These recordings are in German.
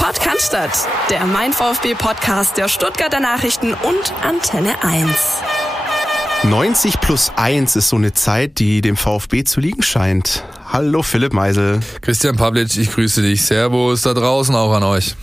Podcast, der Mein VfB Podcast der Stuttgarter Nachrichten und Antenne 1. 90 plus 1 ist so eine Zeit, die dem VfB zu liegen scheint. Hallo Philipp Meisel. Christian Pavlic, ich grüße dich. Servus da draußen auch an euch.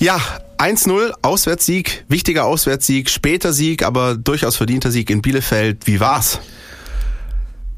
Ja, 1-0, Auswärtssieg, wichtiger Auswärtssieg, später Sieg, aber durchaus verdienter Sieg in Bielefeld. Wie war's?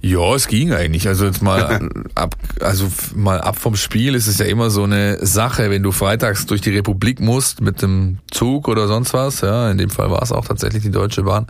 Ja, es ging eigentlich. Also jetzt mal ab, also mal ab vom Spiel ist es ja immer so eine Sache, wenn du freitags durch die Republik musst mit dem Zug oder sonst was. Ja, in dem Fall war es auch tatsächlich die Deutsche Bahn.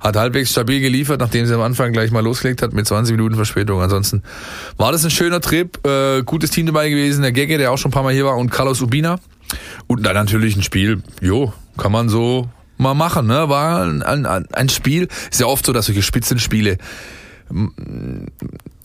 Hat halbwegs stabil geliefert, nachdem sie am Anfang gleich mal losgelegt hat mit 20 Minuten Verspätung. Ansonsten war das ein schöner Trip, äh, gutes Team dabei gewesen. Der Gegge, der auch schon ein paar Mal hier war, und Carlos Ubina. Und dann natürlich ein Spiel, jo, kann man so mal machen. Ne? War ein, ein, ein Spiel, ist ja oft so, dass solche Spitzenspiele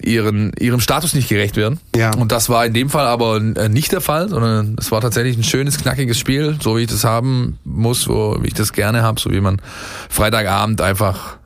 ihren, ihrem Status nicht gerecht werden. Ja. Und das war in dem Fall aber äh, nicht der Fall, sondern es war tatsächlich ein schönes, knackiges Spiel, so wie ich das haben muss, so wie ich das gerne habe, so wie man Freitagabend einfach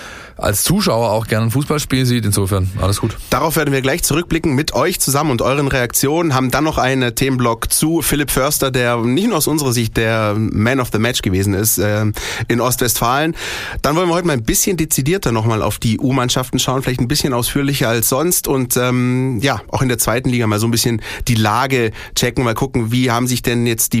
als Zuschauer auch gerne ein Fußballspiel sieht. Insofern alles gut. Darauf werden wir gleich zurückblicken mit euch zusammen und euren Reaktionen. Haben dann noch einen Themenblock zu Philipp Förster, der nicht nur aus unserer Sicht der Man of the Match gewesen ist äh, in Ostwestfalen. Dann wollen wir heute mal ein bisschen dezidierter nochmal auf die U-Mannschaften schauen, vielleicht ein bisschen ausführlicher als sonst und ähm, ja, auch in der zweiten Liga mal so ein bisschen die Lage checken, mal gucken, wie haben sich denn jetzt die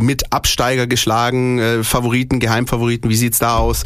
Mitabsteiger geschlagen, äh, Favoriten, Geheimfavoriten, wie sieht's da aus?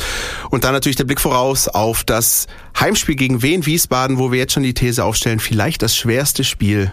Und dann natürlich der Blick voraus auf das Heimspiel gegen Wien Wiesbaden, wo wir jetzt schon die These aufstellen, vielleicht das schwerste Spiel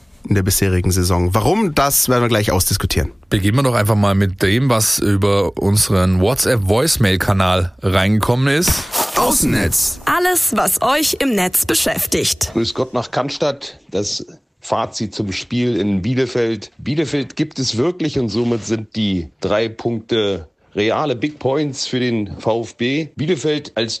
in der bisherigen Saison. Warum, das werden wir gleich ausdiskutieren. Beginnen wir doch einfach mal mit dem, was über unseren WhatsApp-Voicemail-Kanal reingekommen ist. Außennetz. Alles, was euch im Netz beschäftigt. Grüß Gott nach Cannstatt. Das Fazit zum Spiel in Bielefeld. Bielefeld gibt es wirklich und somit sind die drei Punkte reale Big Points für den VfB. Bielefeld als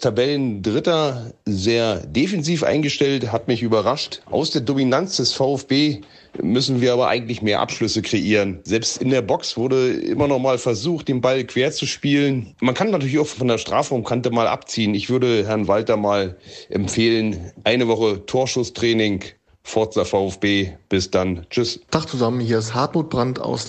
Tabellendritter sehr defensiv eingestellt, hat mich überrascht. Aus der Dominanz des VfB müssen wir aber eigentlich mehr Abschlüsse kreieren. Selbst in der Box wurde immer noch mal versucht, den Ball quer zu spielen. Man kann natürlich auch von der Strafraumkante mal abziehen. Ich würde Herrn Walter mal empfehlen, eine Woche Torschusstraining Forza VfB. Bis dann. Tschüss. Tag zusammen, hier ist Hartmut Brandt aus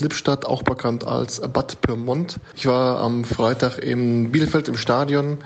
Lippstadt, auch bekannt als Bad Pyrmont. Ich war am Freitag in Bielefeld im Stadion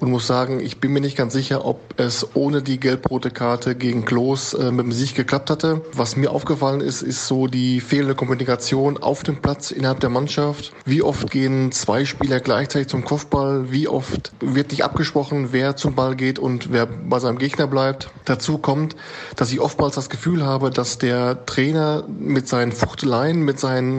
und muss sagen, ich bin mir nicht ganz sicher, ob es ohne die gelb-rote Karte gegen Klos äh, mit dem Sieg geklappt hatte. Was mir aufgefallen ist, ist so die fehlende Kommunikation auf dem Platz innerhalb der Mannschaft. Wie oft gehen zwei Spieler gleichzeitig zum Kopfball? Wie oft wird nicht abgesprochen, wer zum Ball geht und wer bei seinem Gegner bleibt? Dazu kommt, dass ich oftmals das Gefühl habe, dass der Trainer mit seinen Fuchteleien, mit, seinen,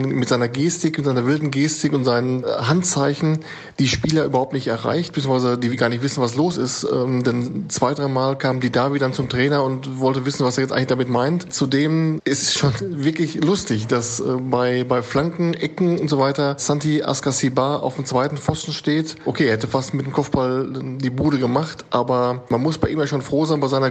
mit seiner Gestik, mit seiner wilden Gestik und seinen Handzeichen die Spieler überhaupt nicht erreicht, beziehungsweise die gar nicht wissen, was los ist. Ähm, denn zwei, dreimal kam die Davi dann zum Trainer und wollte wissen, was er jetzt eigentlich damit meint. Zudem ist es schon wirklich lustig, dass äh, bei, bei Flanken, Ecken und so weiter Santi Askasiba auf dem zweiten Pfosten steht. Okay, er hätte fast mit dem Kopfball die Bude gemacht, aber man muss bei ihm ja schon froh sein, bei seiner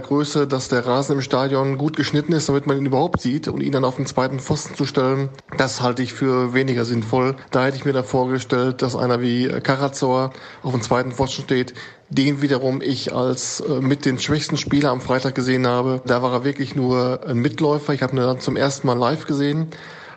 Größe, dass der Rasen im Stadion gut geschnitten ist, damit man ihn überhaupt sieht und ihn dann auf den zweiten Pfosten zu stellen, das halte ich für weniger sinnvoll. Da hätte ich mir da vorgestellt, dass einer wie Karazor auf dem zweiten Pfosten steht, den wiederum ich als äh, mit den schwächsten Spieler am Freitag gesehen habe. Da war er wirklich nur ein Mitläufer. Ich habe ihn dann zum ersten Mal live gesehen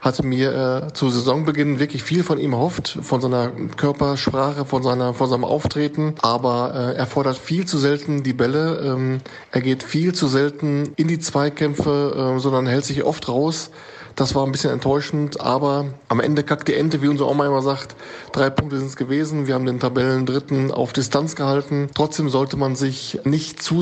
hatte mir äh, zu Saisonbeginn wirklich viel von ihm erhofft, von seiner Körpersprache, von seiner, von seinem Auftreten. Aber äh, er fordert viel zu selten die Bälle. Ähm, er geht viel zu selten in die Zweikämpfe, äh, sondern hält sich oft raus. Das war ein bisschen enttäuschend, aber am Ende kackt die Ente, wie unser Oma immer sagt. Drei Punkte sind es gewesen. Wir haben den Tabellendritten auf Distanz gehalten. Trotzdem sollte man sich nicht zu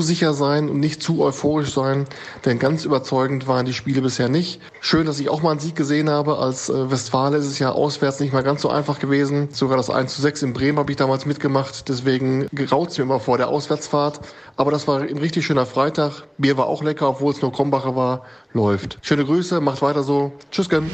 sicher sein und nicht zu euphorisch sein, denn ganz überzeugend waren die Spiele bisher nicht. Schön, dass ich auch mal einen Sieg gesehen habe. Als äh, Westfale ist es ja auswärts nicht mal ganz so einfach gewesen. Sogar das 1 zu 6 in Bremen habe ich damals mitgemacht. Deswegen graut es mir immer vor der Auswärtsfahrt. Aber das war ein richtig schöner Freitag. Bier war auch lecker, obwohl es nur Krombacher war. Läuft. Schöne Grüße, macht weiter so. Tschüss, Gen.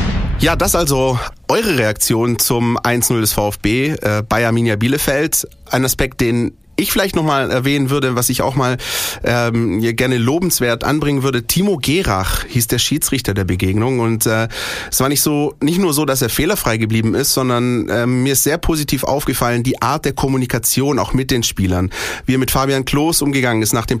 Ja, das also eure Reaktion zum 1-0 des VfB äh, bei Arminia Bielefeld. Ein Aspekt, den ich vielleicht nochmal erwähnen würde, was ich auch mal ähm, gerne lobenswert anbringen würde, Timo Gerach hieß der Schiedsrichter der Begegnung. Und äh, es war nicht so, nicht nur so, dass er fehlerfrei geblieben ist, sondern äh, mir ist sehr positiv aufgefallen die Art der Kommunikation auch mit den Spielern, wie er mit Fabian Klos umgegangen ist nach dem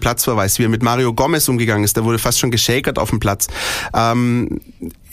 Platzverweis, wie er mit Mario Gomez umgegangen ist, der wurde fast schon geschakert auf dem Platz. Ähm,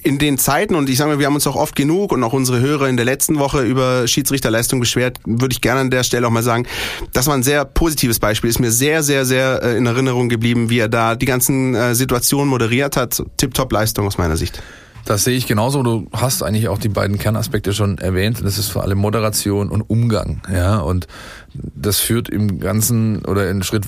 in den Zeiten, und ich sage mal, wir haben uns auch oft genug und auch unsere Hörer in der letzten Woche über Schiedsrichterleistung beschwert, würde ich gerne an der Stelle auch mal sagen, das war ein sehr positives Beispiel. Ist mir sehr, sehr, sehr äh, in Erinnerung geblieben, wie er da die ganzen äh, Situationen moderiert hat. Tip-Top-Leistung aus meiner Sicht. Das sehe ich genauso. Du hast eigentlich auch die beiden Kernaspekte schon erwähnt. Das ist vor allem Moderation und Umgang. Ja, und das führt im Ganzen oder einen Schritt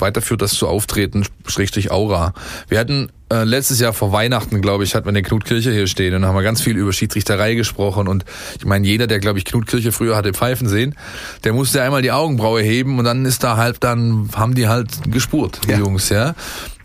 weiter führt das zu Auftreten, Schrägstrich Aura. Wir hatten äh, letztes Jahr vor Weihnachten, glaube ich, hatten wir eine Knutkirche hier stehen und haben wir ganz viel über Schiedsrichterei gesprochen und ich meine, jeder, der, glaube ich, Knutkirche früher hatte pfeifen sehen, der musste einmal die Augenbraue heben und dann ist da halt, dann haben die halt gespurt, die ja. Jungs, ja.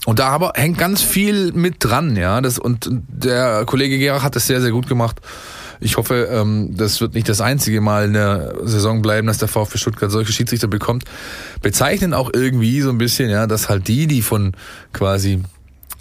Und da aber hängt ganz viel mit dran, ja. Das, und der Kollege Gerach hat das sehr, sehr gut gemacht. Ich hoffe, ähm, das wird nicht das einzige Mal in der Saison bleiben, dass der VfB Stuttgart solche Schiedsrichter bekommt. Bezeichnen auch irgendwie so ein bisschen, ja, dass halt die, die von quasi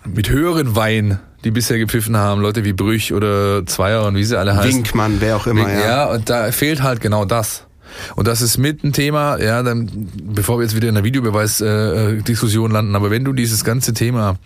mit höheren Wein die bisher gepfiffen haben, Leute wie Brüch oder Zweier und wie sie alle heißen. Winkmann, wer auch immer, Wink, ja. Ja, und da fehlt halt genau das. Und das ist mit ein Thema, ja, dann, bevor wir jetzt wieder in der Videobeweis-Diskussion äh, landen, aber wenn du dieses ganze Thema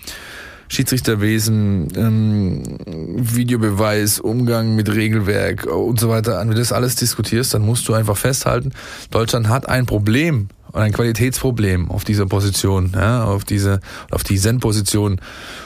Schiedsrichterwesen, ähm, Videobeweis, Umgang mit Regelwerk und so weiter, wenn du das alles diskutierst, dann musst du einfach festhalten, Deutschland hat ein Problem und ein Qualitätsproblem auf dieser Position, ja, auf diese, auf die Zen-Position.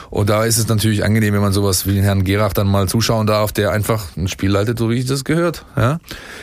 Und da ist es natürlich angenehm, wenn man sowas wie den Herrn Gerach dann mal zuschauen darf, der einfach ein Spiel leitet, so wie das gehört. Ja.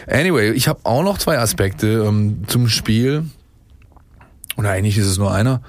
Anyway, ich habe auch noch zwei Aspekte ähm, zum Spiel. Oder eigentlich ist es nur einer.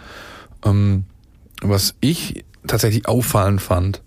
Ähm, was ich tatsächlich auffallend fand,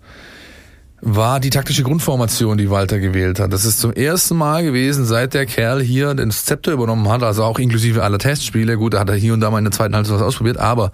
war die taktische Grundformation, die Walter gewählt hat. Das ist zum ersten Mal gewesen, seit der Kerl hier den Zepter übernommen hat, also auch inklusive aller Testspiele. Gut, da hat er hier und da mal in der zweiten Halbzeit was ausprobiert, aber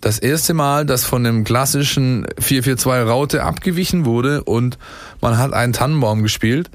das erste Mal, dass von dem klassischen 4-4-2 Raute abgewichen wurde und man hat einen Tannenbaum gespielt,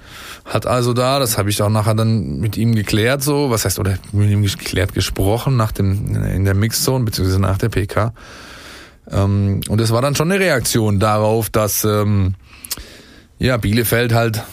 hat also da, das habe ich auch nachher dann mit ihm geklärt, so, was heißt, oder mit ihm geklärt, gesprochen nach dem, in der Mixzone, beziehungsweise nach der PK, ähm, und es war dann schon eine Reaktion darauf, dass ähm, ja Bielefeld halt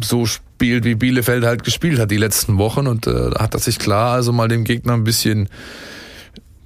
so spielt, wie Bielefeld halt gespielt hat die letzten Wochen. Und äh, hat er sich klar also mal dem Gegner ein bisschen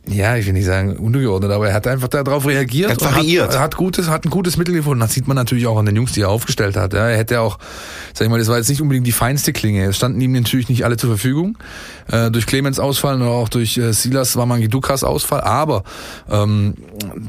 ja, ich will nicht sagen untergeordnet, aber er hat einfach darauf reagiert. Er hat variiert. Hat, hat, gutes, hat ein gutes Mittel gefunden. Das sieht man natürlich auch an den Jungs, die er aufgestellt hat. Ja, er hätte auch, sag ich mal, das war jetzt nicht unbedingt die feinste Klinge. Es standen ihm natürlich nicht alle zur Verfügung. Äh, durch Clemens Ausfall und auch durch äh, Silas war man Dukas Ausfall. Aber ähm,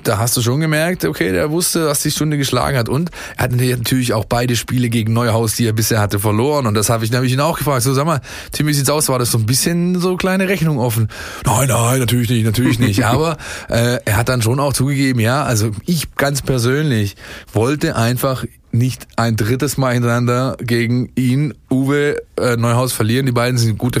da hast du schon gemerkt, okay, der wusste, was die Stunde geschlagen hat. Und er hat natürlich auch beide Spiele gegen Neuhaus, die er bisher hatte, verloren. Und das habe ich nämlich ihn auch gefragt. So, sag mal, Tim, wie sieht's aus? War das so ein bisschen so kleine Rechnung offen? Nein, nein, natürlich nicht, natürlich natürlich nicht. Aber äh, er hat dann schon auch zugegeben, ja, also ich ganz persönlich wollte einfach nicht ein drittes Mal hintereinander gegen ihn, Uwe äh, Neuhaus verlieren. Die beiden sind gute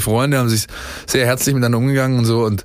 Freunde, haben sich sehr herzlich miteinander umgegangen und so und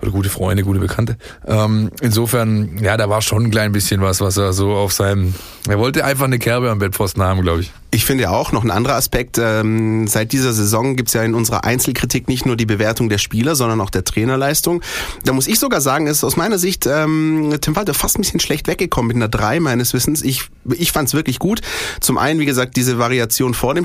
oder gute Freunde, gute Bekannte. Ähm, insofern, ja, da war schon ein klein bisschen was, was er so auf seinem. Er wollte einfach eine Kerbe am Bettpfosten haben, glaube ich. Ich finde ja auch noch ein anderer Aspekt. Ähm, seit dieser Saison gibt's ja in unserer Einzelkritik nicht nur die Bewertung der Spieler, sondern auch der Trainerleistung. Da muss ich sogar sagen, ist aus meiner Sicht ähm, Tim Walter fast ein bisschen schlecht weggekommen mit einer 3 meines Wissens. Ich, ich fand's wirklich gut. Zum einen, wie gesagt, diese Variation vor dem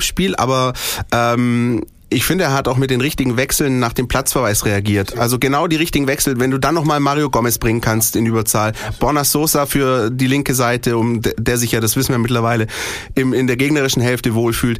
Spiel, aber ähm, ich finde, er hat auch mit den richtigen Wechseln nach dem Platzverweis reagiert. Also genau die richtigen Wechsel. Wenn du dann nochmal Mario Gomez bringen kannst in Überzahl, Borna Sosa für die linke Seite, um der sich ja, das wissen wir mittlerweile, im, in der gegnerischen Hälfte wohlfühlt,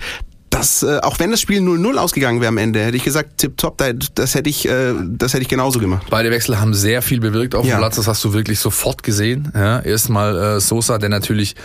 das, äh, auch wenn das Spiel 0-0 ausgegangen wäre am Ende, hätte ich gesagt, tipptopp, das hätte ich, äh, das hätte ich genauso gemacht. Beide Wechsel haben sehr viel bewirkt auf dem ja. Platz, das hast du wirklich sofort gesehen. Ja, erstmal äh, Sosa, der natürlich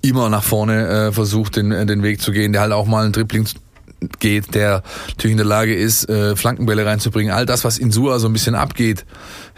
immer nach vorne äh, versucht, den, den Weg zu gehen, der halt auch mal einen Dribbling geht, der natürlich in der Lage ist, äh, Flankenbälle reinzubringen. All das, was in Sua so ein bisschen abgeht,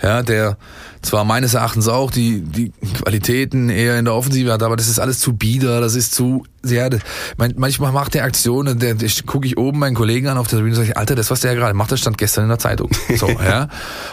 ja, der zwar meines Erachtens auch die, die Qualitäten eher in der Offensive hat, aber das ist alles zu bieder, das ist zu, ja, manchmal macht der Aktionen, der, der gucke ich oben meinen Kollegen an auf der Bühne und sage, Alter, das, was der gerade macht, das stand gestern in der Zeitung. So, ja.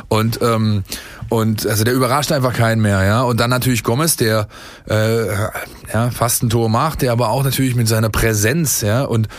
Und, ähm, und also der überrascht einfach keinen mehr, ja. Und dann natürlich Gomez, der äh, ja, fast ein Tor macht, der aber auch natürlich mit seiner Präsenz, ja. Und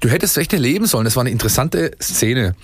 du hättest echt erleben sollen, das war eine interessante Szene.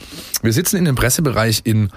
Wir sitzen in dem Pressebereich in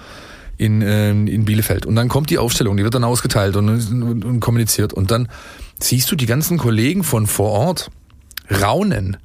in, äh, in Bielefeld. Und dann kommt die Aufstellung, die wird dann ausgeteilt und, und, und kommuniziert. Und dann siehst du die ganzen Kollegen von vor Ort raunen.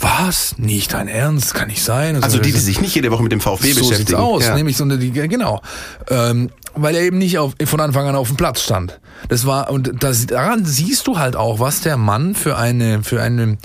Was? Nicht dein Ernst? Kann nicht sein. Also, also die, die sich nicht jede Woche mit dem VfB so beschäftigen. Sieht's aus, ja. nämlich so eine, die, genau. Ähm, weil er eben nicht auf, von Anfang an auf dem Platz stand. Das war und das, daran siehst du halt auch, was der Mann für eine für eine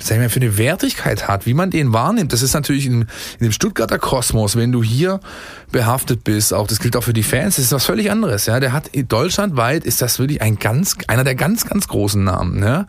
sag mal, für eine Wertigkeit hat, wie man den wahrnimmt. Das ist natürlich in, in dem Stuttgarter Kosmos, wenn du hier behaftet bist, auch das gilt auch für die Fans, das ist was völlig anderes. Ja, der hat deutschlandweit ist das wirklich ein ganz einer der ganz ganz großen Namen. Ja?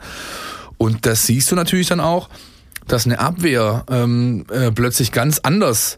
Und das siehst du natürlich dann auch, dass eine Abwehr ähm, äh, plötzlich ganz anders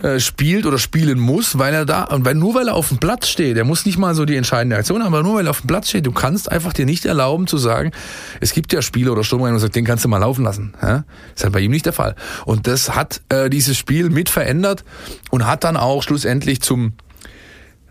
äh, spielt oder spielen muss, weil er da und weil nur weil er auf dem Platz steht, er muss nicht mal so die entscheidende Aktion haben, aber nur weil er auf dem Platz steht, du kannst einfach dir nicht erlauben zu sagen, es gibt ja Spieler oder Sturmreiner, sagt, den kannst du mal laufen lassen. Ja? Ist halt bei ihm nicht der Fall. Und das hat äh, dieses Spiel mit verändert und hat dann auch schlussendlich zum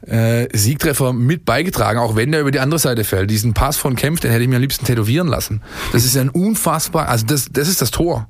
äh, Siegtreffer mit beigetragen, auch wenn der über die andere Seite fällt. Diesen Pass von Kempf, den hätte ich mir am liebsten tätowieren lassen. Das ist ein unfassbar, also das, das ist das Tor.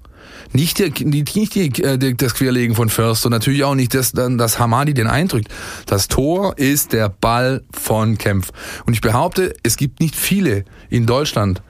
Nicht, der, nicht die, äh, das Querlegen von Förster, natürlich auch nicht, dass, dass Hamadi den eindrückt. Das Tor ist der Ball von Kempf. Und ich behaupte, es gibt nicht viele in Deutschland,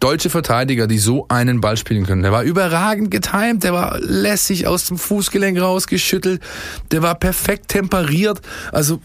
deutsche Verteidiger, die so einen Ball spielen können. Der war überragend getimt, der war lässig aus dem Fußgelenk rausgeschüttelt, der war perfekt temperiert. Also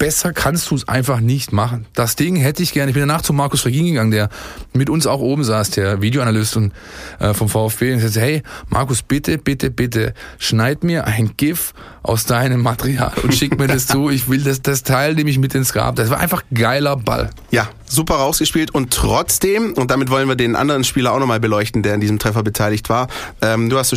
besser kannst du es einfach nicht machen. Das Ding hätte ich gerne. Ich bin danach zu Markus Regin gegangen, der mit uns auch oben saß, der Videoanalyst und, äh, vom VfB. Und ich sagte, hey, Markus, bitte, bitte, bitte, schneid mir ein GIF aus deinem Material und schick mir das zu. Ich will das, das Teil nehme ich mit ins Grab. Das war einfach geiler Ball. Ja, super rausgespielt und trotzdem, und damit wollen wir den anderen Spieler auch nochmal beleuchten, der in diesem Treffer beteiligt war. Ähm, du hast so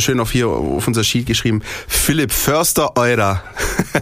schön auf hier auf unser Sheet geschrieben, Philipp Förster Eurer.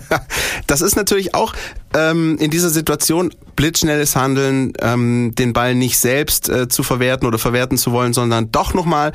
das ist natürlich auch ähm, in dieser Situation blitzschnelles Handeln, ähm, den Ball nicht selbst äh, zu verwerten oder verwerten zu wollen, sondern doch nochmal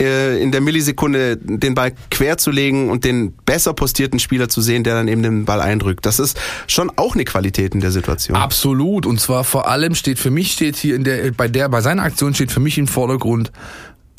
äh, in der Millisekunde den Ball quer zu legen und den besser postierten Spieler zu sehen, der dann eben den Ball eindrückt. Das ist schon auch eine Qualität in der Situation. Absolut. Und zwar vor allem steht für mich steht hier in der bei der bei seiner Aktion steht für mich im Vordergrund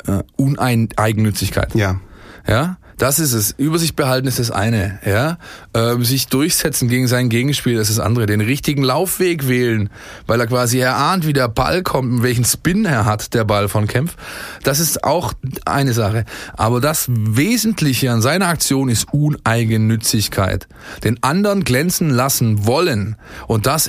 äh, Uneigennützigkeit. Ja. Ja, das ist es. Übersicht behalten ist das eine. Ja, ähm, sich durchsetzen gegen seinen Gegenspieler ist das andere. Den richtigen Laufweg wählen, weil er quasi erahnt, wie der Ball kommt und welchen Spin er hat, der Ball von Kempf. Das ist auch eine Sache. Aber das Wesentliche an seiner Aktion ist Uneigennützigkeit. Den anderen glänzen lassen wollen. Und das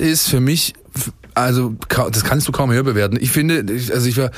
ist für mich, also das kannst du kaum höher bewerten. Ich finde, also ich war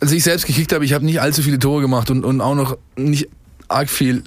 als ich selbst gekickt habe, ich habe nicht allzu viele Tore gemacht und, und auch noch nicht arg viel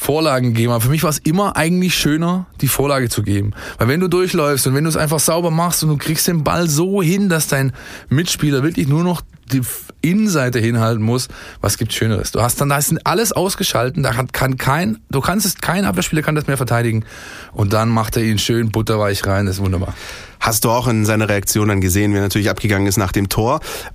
Vorlagen gegeben. Aber für mich war es immer eigentlich schöner, die Vorlage zu geben. Weil wenn du durchläufst und wenn du es einfach sauber machst und du kriegst den Ball so hin, dass dein Mitspieler wirklich nur noch die Innenseite hinhalten muss, was gibt Schöneres? Du hast dann, da ist alles ausgeschalten, da kann kein, du kannst es, kein Abwehrspieler kann das mehr verteidigen. Und dann macht er ihn schön butterweich rein, das ist wunderbar. Hast du auch in seiner Reaktion dann gesehen, wie er natürlich abgegangen ist nach dem Tor.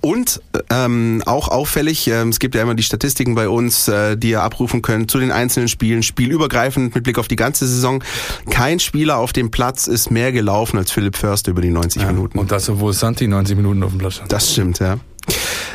Und ähm, auch auffällig, äh, es gibt ja immer die Statistiken bei uns, äh, die ihr abrufen könnt zu den einzelnen Spielen, spielübergreifend mit Blick auf die ganze Saison. Kein Spieler auf dem Platz ist mehr gelaufen als Philipp Förster über die 90 ja, Minuten. Und das, obwohl Santi 90 Minuten auf dem Platz stand. Das stimmt, ja.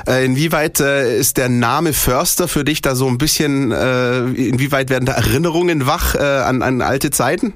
Äh, inwieweit äh, ist der Name Förster für dich da so ein bisschen, äh, inwieweit werden da Erinnerungen wach äh, an, an alte Zeiten?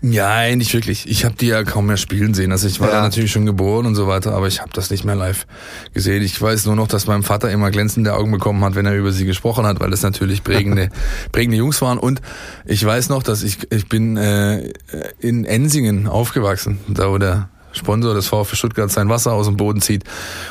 Ja, nicht wirklich. Ich habe die ja kaum mehr spielen sehen. Also ich war ja. natürlich schon geboren und so weiter, aber ich habe das nicht mehr live gesehen. Ich weiß nur noch, dass mein Vater immer glänzende Augen bekommen hat, wenn er über sie gesprochen hat, weil das natürlich prägende, prägende Jungs waren. Und ich weiß noch, dass ich ich bin äh, in Ensingen aufgewachsen, da wo der Sponsor des VfB Stuttgart sein Wasser aus dem Boden zieht.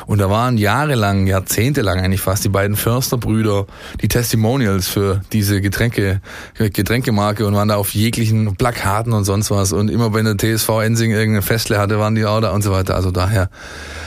Und da waren jahrelang, jahrzehntelang eigentlich fast die beiden Försterbrüder die Testimonials für diese Getränke, Getränkemarke und waren da auf jeglichen Plakaten und sonst was. Und immer wenn der TSV Ensing irgendeine Festle hatte, waren die auch da und so weiter. Also daher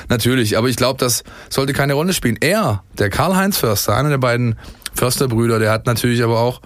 natürlich. Aber ich glaube, das sollte keine Rolle spielen. Er, der Karl-Heinz Förster, einer der beiden Försterbrüder, der hat natürlich aber auch,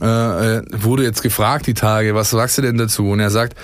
äh, äh wurde jetzt gefragt die Tage, was sagst du denn dazu? Und er sagt,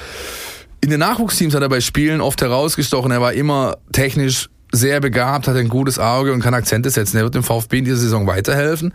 in den Nachwuchsteams hat er bei Spielen oft herausgestochen. Er war immer technisch sehr begabt, hat ein gutes Auge und kann Akzente setzen. Er wird dem VfB in dieser Saison weiterhelfen.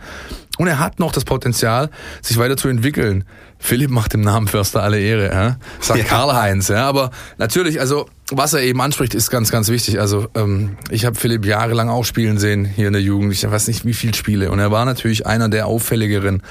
Und er hat noch das Potenzial, sich weiterzuentwickeln. Philipp macht dem Namen Förster alle Ehre, ja? sagt ja. Karl-Heinz. Ja? Aber natürlich, also was er eben anspricht, ist ganz, ganz wichtig. Also ähm, ich habe Philipp jahrelang auch spielen sehen hier in der Jugend. Ich weiß nicht, wie viele Spiele. Und er war natürlich einer der auffälligeren.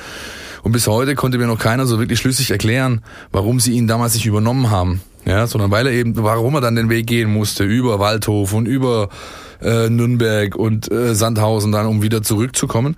Und bis heute konnte mir noch keiner so wirklich schlüssig erklären, warum sie ihn damals nicht übernommen haben. Ja, sondern weil er eben, warum er dann den Weg gehen musste, über Waldhof und über äh, Nürnberg und äh, Sandhausen dann, um wieder zurückzukommen.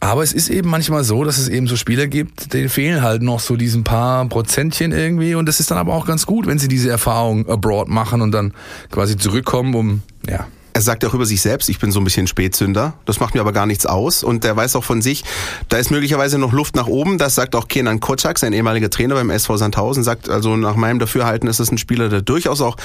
Aber es ist eben manchmal so, dass es eben so Spieler gibt, denen fehlen halt noch so diesen paar Prozentchen irgendwie. Und das ist dann aber auch ganz gut, wenn sie diese Erfahrung abroad machen und dann quasi zurückkommen, um, ja, er sagt auch über sich selbst, ich bin so ein bisschen Spätzünder. Das macht mir aber gar nichts aus. Und er weiß auch von sich, da ist möglicherweise noch Luft nach oben. Das sagt auch Kenan Kocak, sein ehemaliger Trainer beim SV Sandhausen, sagt also nach meinem Dafürhalten ist es ein Spieler, der durchaus auch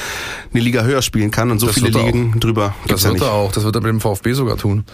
eine Liga höher spielen kann. Und so Das viele Ligen drüber gibt's Das ja wird nicht. er auch, das wird er mit dem VfB sogar tun.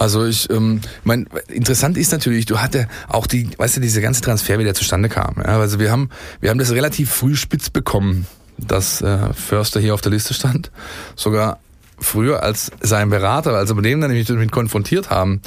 Also ich, ähm, mein, interessant ist natürlich, du hatte auch die, weißt du, diese ganze Transfer, wie der zustande kam. Ja? Also wir haben, wir haben das relativ früh spitz bekommen, dass äh, Förster hier auf der Liste stand. Sogar früher als sein Berater, als wir den dann nämlich damit konfrontiert haben,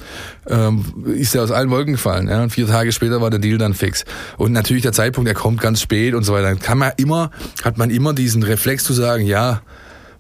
ähm, ist er aus allen Wolken gefallen. Ja? Und vier Tage später war der Deal dann fix. Und natürlich der Zeitpunkt, der kommt ganz spät und so weiter. Dann kann man immer, hat man immer diesen Reflex zu sagen, ja,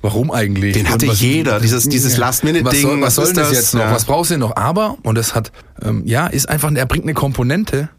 warum eigentlich? Den hatte was- jeder, dieses- dieses Last-Minute-Ding, Was soll, was was soll das das? jetzt noch? Ja. Was brauchst du denn noch? Aber, und das hat, ähm, ja, ist einfach, er bringt eine Komponente,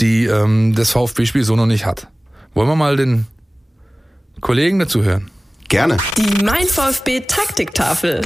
die ähm, das VfB-Spiel so noch nicht hat. Wollen wir mal den Kollegen dazu hören? Gerne. Die Mein VfB Taktiktafel.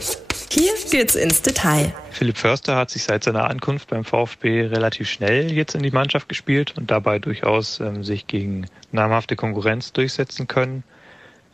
Hier geht's ins Detail. Philipp Förster hat sich seit seiner Ankunft beim VfB relativ schnell jetzt in die Mannschaft gespielt und dabei durchaus ähm, sich gegen namhafte Konkurrenz durchsetzen können.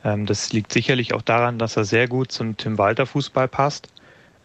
Ähm, das liegt sicherlich auch daran, dass er sehr gut zum Tim Walter Fußball passt.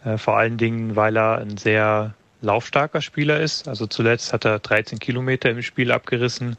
Äh, vor allen Dingen, weil er ein sehr laufstarker Spieler ist. Also zuletzt hat er 13 Kilometer im Spiel abgerissen.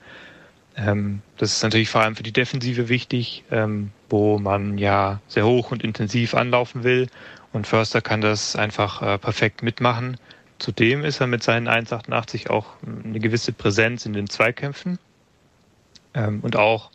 Ähm, das ist natürlich vor allem für die Defensive wichtig, ähm, wo man ja sehr hoch und intensiv anlaufen will. Und Förster kann das einfach äh, perfekt mitmachen. Zudem ist er mit seinen 1,88 auch eine gewisse Präsenz in den Zweikämpfen. Ähm, und auch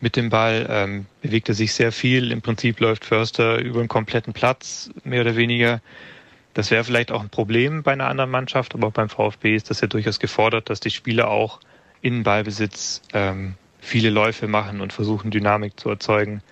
mit dem Ball ähm, bewegt er sich sehr viel. Im Prinzip läuft Förster über einen kompletten Platz, mehr oder weniger. Das wäre vielleicht auch ein Problem bei einer anderen Mannschaft, aber beim VfB ist das ja durchaus gefordert, dass die Spieler auch in Ballbesitz ähm, viele Läufe machen und versuchen, Dynamik zu erzeugen.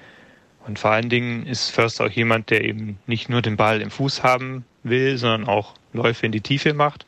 Und vor allen Dingen ist Förster auch jemand, der eben nicht nur den Ball im Fuß haben will, sondern auch Läufe in die Tiefe macht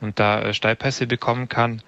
und da äh, Steilpässe bekommen kann.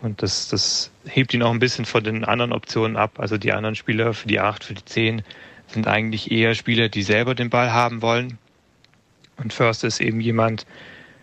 Und das, das hebt ihn auch ein bisschen von den anderen Optionen ab. Also die anderen Spieler für die 8, für die 10 sind eigentlich eher Spieler, die selber den Ball haben wollen. Und Förster ist eben jemand,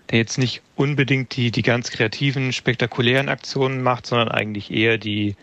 der jetzt nicht unbedingt die, die ganz kreativen, spektakulären Aktionen macht, sondern eigentlich eher die,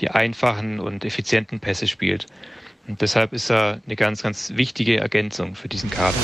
die einfachen und effizienten Pässe spielt. Und deshalb ist er eine ganz, ganz wichtige Ergänzung für diesen Kader.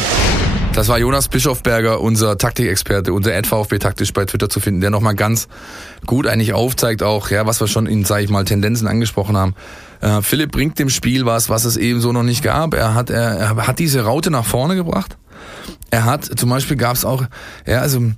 Das war Jonas Bischofberger, unser Taktikexperte, unser VfB taktisch bei Twitter zu finden, der nochmal ganz gut eigentlich aufzeigt auch, ja, was wir schon in, sage ich mal, Tendenzen angesprochen haben. Äh, Philipp bringt dem Spiel was, was es eben so noch nicht gab. Er hat, er, er hat diese Raute nach vorne gebracht. Er hat, zum Beispiel gab es auch, ja, also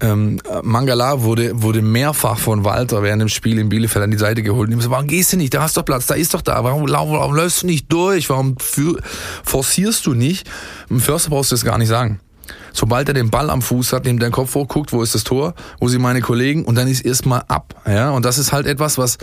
ähm, Mangala wurde, wurde mehrfach von Walter während dem Spiel in Bielefeld an die Seite geholt. Und ihm so, warum gehst du nicht? Da hast du doch Platz, da ist doch da. Warum, warum, warum läufst du nicht durch? Warum für, forcierst du nicht? Im Förster brauchst du das gar nicht sagen. Sobald er den Ball am Fuß hat, nimmt er den Kopf hoch, guckt, wo ist das Tor, wo sind meine Kollegen und dann ist erstmal ab. Ja, und das ist halt etwas, was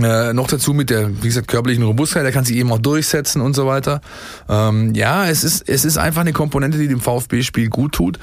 äh, noch dazu mit der, wie gesagt, körperlichen Robustheit, der kann sich eben auch durchsetzen und so weiter. Ähm, ja, es ist, es ist einfach eine Komponente, die dem VfB-Spiel gut tut.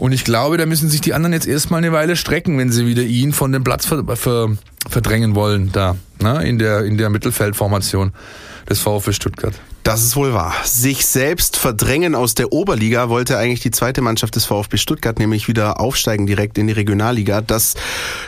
Und ich glaube, da müssen sich die anderen jetzt erstmal eine Weile strecken, wenn sie wieder ihn von dem Platz ver, ver, verdrängen wollen, da, ne, in der, in der Mittelfeldformation des VfB Stuttgart. Das ist wohl wahr. Sich selbst verdrängen aus der Oberliga wollte eigentlich die zweite Mannschaft des VfB Stuttgart nämlich wieder aufsteigen direkt in die Regionalliga. Das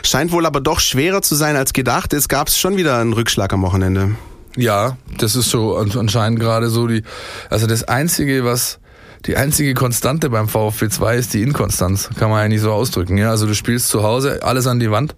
scheint wohl aber doch schwerer zu sein als gedacht. Es gab schon wieder einen Rückschlag am Wochenende. Ja, das ist so an- anscheinend gerade so die, also das einzige, was die einzige Konstante beim VfB 2 ist die Inkonstanz, kann man eigentlich so ausdrücken. Ja, also du spielst zu Hause alles an die Wand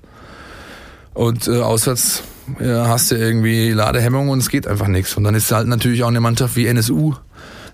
und äh, auswärts ja, hast du irgendwie Ladehemmung und es geht einfach nichts. Und dann ist halt natürlich auch eine Mannschaft wie NSU,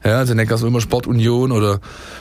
ja, also Neckars Ulmer Sportunion oder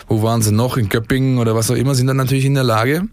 wo waren sie noch, in Göppingen oder was auch immer, sind dann natürlich in der Lage,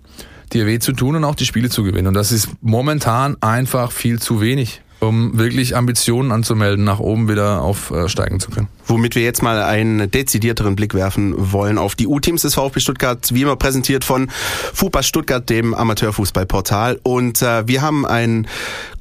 dir weh zu tun und auch die Spiele zu gewinnen. Und das ist momentan einfach viel zu wenig, um wirklich Ambitionen anzumelden, nach oben wieder aufsteigen zu können. Womit wir jetzt mal einen dezidierteren Blick werfen wollen auf die U-Teams des VfB Stuttgart, wie immer präsentiert von FUPA Stuttgart, dem Amateurfußballportal. Und äh, wir haben einen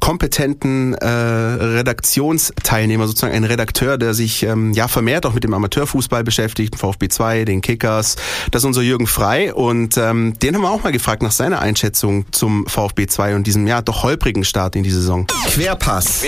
kompetenten äh, Redaktionsteilnehmer, sozusagen einen Redakteur, der sich ähm, ja vermehrt auch mit dem Amateurfußball beschäftigt, VfB 2, den Kickers. Das ist unser Jürgen Frei und ähm, den haben wir auch mal gefragt nach seiner Einschätzung zum VfB 2 und diesem ja doch holprigen Start in die Saison. Querpass.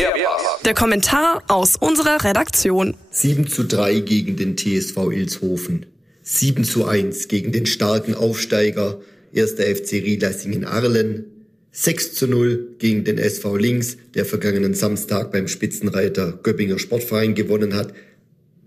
Der Kommentar aus unserer Redaktion. 7 zu 3 gegen den TSV Ilshofen. 7 zu 1 gegen den starken Aufsteiger 1. FC Riedleisingen Arlen, 6 zu 0 gegen den SV Links, der vergangenen Samstag beim Spitzenreiter Göppinger Sportverein gewonnen hat.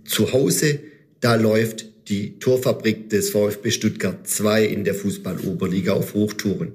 Zu Hause, da läuft die Torfabrik des VfB Stuttgart 2 in der Fußball-Oberliga auf Hochtouren.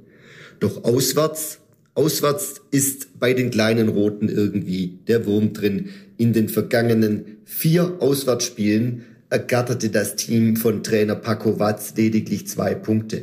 Doch auswärts, auswärts ist bei den kleinen Roten irgendwie der Wurm drin. In den vergangenen vier Auswärtsspielen ergatterte das Team von Trainer Paco Watz lediglich zwei Punkte.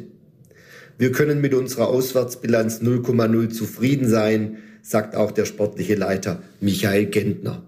Wir können mit unserer Auswärtsbilanz 0,0 zufrieden sein, sagt auch der sportliche Leiter Michael Gentner.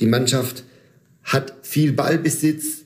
Die Mannschaft hat viel Ballbesitz,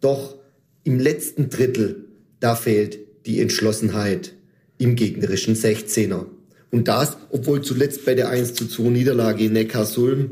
doch im letzten Drittel, da fehlt die Entschlossenheit im gegnerischen 16er. Und das, obwohl zuletzt bei der 1 zu 2 Niederlage in Neckarsulm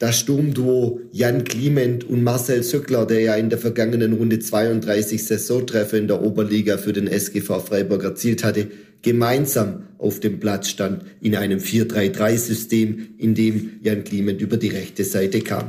das Sturmduo Jan Kliment und Marcel Söckler, der ja in der vergangenen Runde 32 Saisontreffer in der Oberliga für den SGV Freiburg erzielt hatte, gemeinsam auf dem Platz stand in einem 4-3-3-System, in dem Jan Kliment über die rechte Seite kam.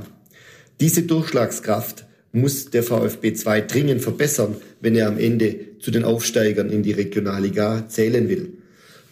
Diese Durchschlagskraft muss der VfB 2 dringend verbessern, wenn er am Ende zu den Aufsteigern in die Regionalliga zählen will.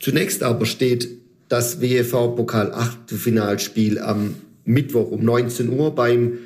Zunächst aber steht das WEV Pokal Achtelfinalspiel am Mittwoch um 19 Uhr beim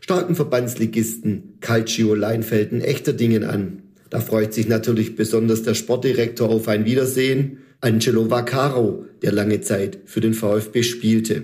starken Verbandsligisten Calcio Leinfelden echter Dingen an. Da freut sich natürlich besonders der Sportdirektor auf ein Wiedersehen, Angelo Vaccaro, der lange Zeit für den VfB spielte.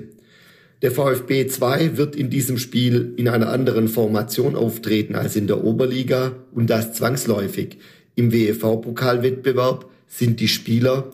Der VfB 2 wird in diesem Spiel in einer anderen Formation auftreten als in der Oberliga und das zwangsläufig. Im WEV-Pokalwettbewerb sind die Spieler,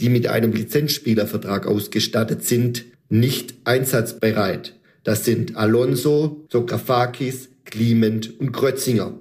die mit einem Lizenzspielervertrag ausgestattet sind, nicht einsatzbereit. Das sind Alonso, Sokrafakis, Clement und Krötzinger.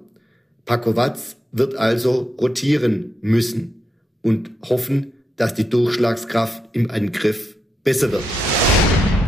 Paco Watz wird also rotieren müssen und hoffen, dass die Durchschlagskraft im Angriff besser wird.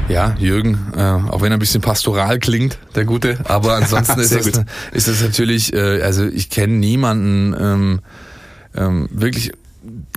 Ja, Jürgen, äh, auch wenn er ein bisschen pastoral klingt, der Gute, aber ansonsten ist, das, ist das natürlich, äh, also ich kenne niemanden ähm, ähm, wirklich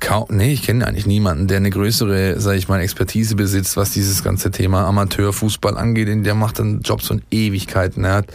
kaum, nee, ich kenne eigentlich niemanden, der eine größere, sage ich mal, Expertise besitzt, was dieses ganze Thema Amateurfußball angeht. Der macht dann Jobs von Ewigkeiten. Er hat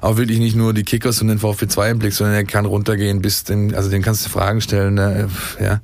auch wirklich nicht nur die Kickers und den VfB 2 im Blick, sondern er kann runtergehen bis den, also den kannst du Fragen stellen, ne? ja.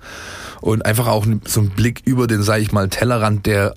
Und einfach auch so ein Blick über den, sage ich mal, Tellerrand der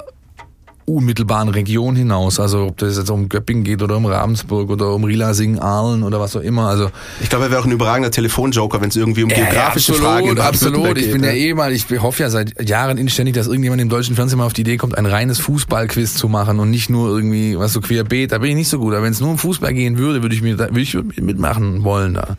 unmittelbaren Region hinaus. Also ob das jetzt um Göppingen geht oder um Ravensburg oder um Rilasing, Aalen oder was auch immer. Also ich glaube, er wäre auch ein überragender Telefonjoker, wenn es irgendwie um ja, geografische absolut, Fragen geht. Absolut, ich bin ja eh mal, ich hoffe ja seit Jahren inständig, dass irgendjemand im deutschen Fernsehen mal auf die Idee kommt, ein reines Fußballquiz zu machen und nicht nur irgendwie was so querbeet. Da bin ich nicht so gut. Aber wenn es nur um Fußball gehen würde, würde ich mir, würde ich mitmachen wollen da.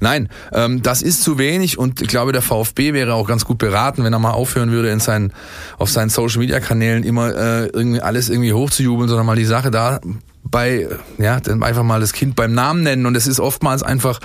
Nein, ähm, das ist zu wenig und ich glaube, der VfB wäre auch ganz gut beraten, wenn er mal aufhören würde, in seinen auf seinen Social Media Kanälen immer äh, irgendwie alles irgendwie hochzujubeln, sondern mal die Sache da bei, ja, einfach mal das Kind beim Namen nennen. Und es ist oftmals einfach,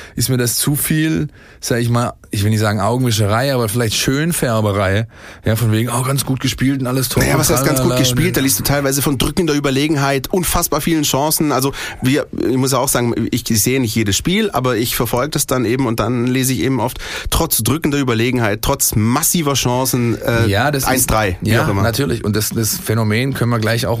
ist mir das zu viel, sag ich mal, ich will nicht sagen Augenwischerei, aber vielleicht Schönfärberei. Ja, von wegen, oh, ganz gut gespielt und alles toll. Naja, was heißt ganz gut gespielt? Da liest du teilweise von drückender Überlegenheit, unfassbar vielen Chancen. Also wir, ich muss auch sagen, ich sehe nicht jedes Spiel, aber ich verfolge das dann eben und dann lese ich eben oft, trotz drückender Überlegenheit, trotz massiver Chancen, äh, ja, das 1-3. Ja, natürlich. Und das, das Phänomen können wir gleich auch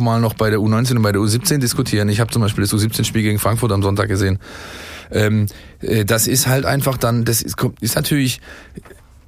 mal noch bei der U19 und bei der U17 diskutieren. Ich habe zum Beispiel das U17-Spiel gegen Frankfurt am Sonntag gesehen. Ähm, äh, das ist halt einfach dann, das ist, ist natürlich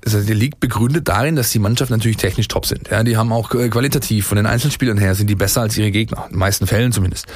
also der liegt begründet darin, dass die Mannschaft natürlich technisch top sind. Ja, die haben auch äh, qualitativ von den Einzelspielern her sind die besser als ihre Gegner, in den meisten Fällen zumindest.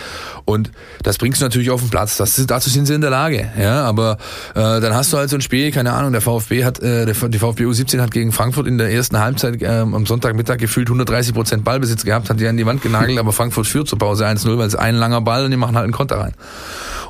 Und das bringst du natürlich auf den Platz. Das, dazu sind sie in der Lage. Ja, aber äh, dann hast du halt so ein Spiel, keine Ahnung, der VfB hat, äh, der, die VfB U17 hat gegen Frankfurt in der ersten Halbzeit äh, am Sonntagmittag gefühlt 130 Prozent Ballbesitz gehabt, hat die an die Wand genagelt, aber Frankfurt führt zur Pause 1-0, weil es ein langer Ball und die machen halt einen Konter rein.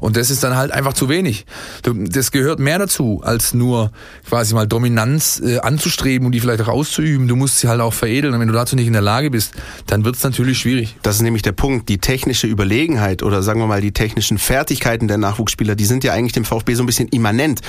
Und das ist dann halt einfach zu wenig. Das gehört mehr dazu, als nur quasi mal Dominanz äh, anzustreben und die vielleicht auch auszuüben. Du musst sie halt auch veredeln. Und wenn du dazu nicht in der Lage bist, dann wird es natürlich schwierig. Das ist nämlich der Punkt. Die technische Überlegenheit oder sagen wir mal die technischen Fertigkeiten der Nachwuchsspieler, die sind ja eigentlich dem VfB so ein bisschen immanent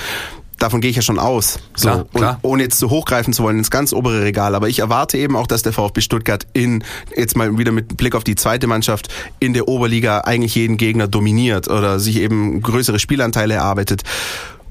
davon gehe ich ja schon aus. So, klar, klar. Und ohne jetzt zu hochgreifen zu wollen ins ganz obere Regal. Aber ich erwarte eben auch, dass der VfB Stuttgart in, jetzt mal wieder mit Blick auf die zweite Mannschaft, in der Oberliga eigentlich jeden Gegner dominiert oder sich eben größere Spielanteile erarbeitet.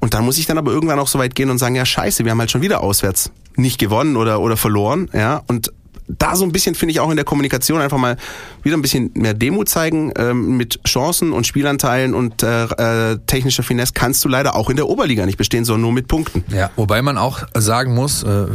Und dann muss ich dann aber irgendwann auch so weit gehen und sagen, ja scheiße, wir haben halt schon wieder auswärts nicht gewonnen oder, oder verloren, ja, und da so ein bisschen, finde ich, auch in der Kommunikation einfach mal wieder ein bisschen mehr Demut zeigen. Ähm, mit Chancen und Spielanteilen und äh, äh, technischer Finesse kannst du leider auch in der Oberliga nicht bestehen, sondern nur mit Punkten. Ja, wobei man auch sagen muss, äh,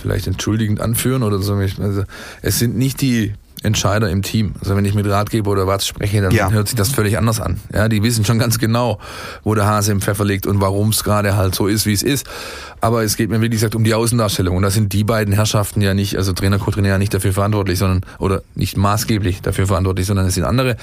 vielleicht entschuldigend anführen oder so, also, es sind nicht die Entscheider im Team. Also wenn ich mit Ratgeber oder was spreche, dann ja. hört sich das völlig anders an. Ja, die wissen schon ganz genau, wo der Hase im Pfeffer liegt und warum es gerade halt so ist, wie es ist. Aber es geht mir, wie gesagt, um die Außendarstellung. Und da sind die beiden Herrschaften ja nicht, also Trainer, Co-Trainer ja nicht dafür verantwortlich, sondern, oder nicht maßgeblich dafür verantwortlich, sondern es sind andere.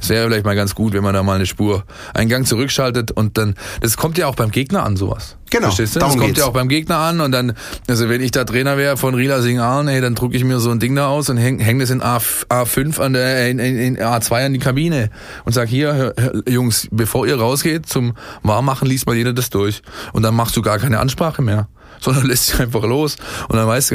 Es wäre vielleicht mal ganz gut, wenn man da mal eine Spur, einen Gang zurückschaltet und dann, das kommt ja auch beim Gegner an, sowas. Genau. Verstehst du? Das kommt geht's. ja auch beim Gegner an und dann, also wenn ich da Trainer wäre von Rila Sing ey, dann drucke ich mir so ein Ding da aus und häng, häng das in A, A5 an der, in, in, in A2 an die Kabine und sag hier, Jungs, bevor ihr rausgeht zum Warmmachen, liest mal jeder das durch und dann machst du gar keine Ansprache mehr, sondern lässt sich einfach los und dann weißt du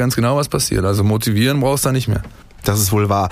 ganz genau, was passiert. Also motivieren brauchst du da nicht mehr. Das ist wohl wahr.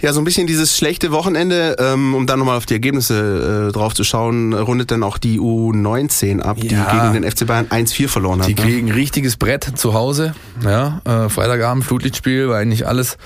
Ja, so ein bisschen dieses schlechte Wochenende, ähm, um dann nochmal auf die Ergebnisse äh, drauf zu schauen, rundet dann auch die U19 ab, ja. die gegen den FC Bayern 1-4 verloren hat. Die ne? kriegen ne? richtiges Brett zu Hause. Ja, äh, Freitagabend, Flutlichtspiel, war eigentlich alles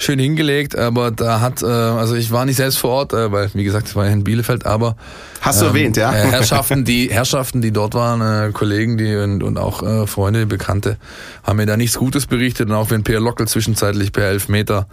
schön hingelegt, aber da hat, äh, also ich war nicht selbst vor Ort, äh, weil wie gesagt, es war ja in Bielefeld, aber hast du ähm, erwähnt, ja? Äh, Herrschaften, die Herrschaften, die dort waren, äh, Kollegen, die und, und auch äh, Freunde, Bekannte, haben mir da nichts Gutes berichtet und auch wenn Pierre Lockel zwischenzeitlich per Elfmeter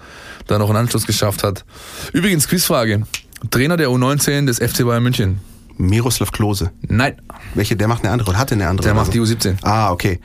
da noch einen Anschluss geschafft hat. Übrigens Quizfrage: Trainer der U19 des FC Bayern München. Miroslav Klose. Nein. Welche? Der macht eine andere oder hat eine andere? Der macht die U17. Ah, okay.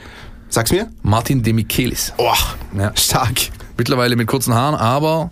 Sag's mir. Martin Demichelis. Oh, ja. stark. Mittlerweile mit kurzen Haaren, aber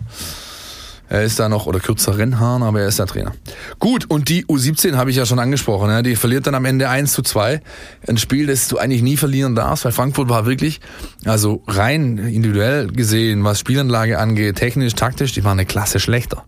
er ist da noch, oder kürzeren Haaren, aber er ist der Trainer. Gut, und die U17 habe ich ja schon angesprochen. Ja, die verliert dann am Ende 1 zu 2. Ein Spiel, das du eigentlich nie verlieren darfst, weil Frankfurt war wirklich, also rein individuell gesehen, was Spielanlage angeht, technisch, taktisch, die war eine Klasse schlechter.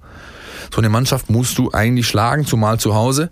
So eine Mannschaft musst du eigentlich schlagen, zumal zu Hause.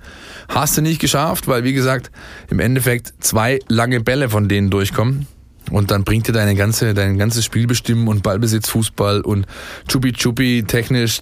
Hast du nicht geschafft, weil wie gesagt, im Endeffekt zwei lange Bälle von denen durchkommen. Und dann bringt dir deine ganze, dein ganzes Spiel bestimmen und Ballbesitz, Fußball und Chupi Chupi technisch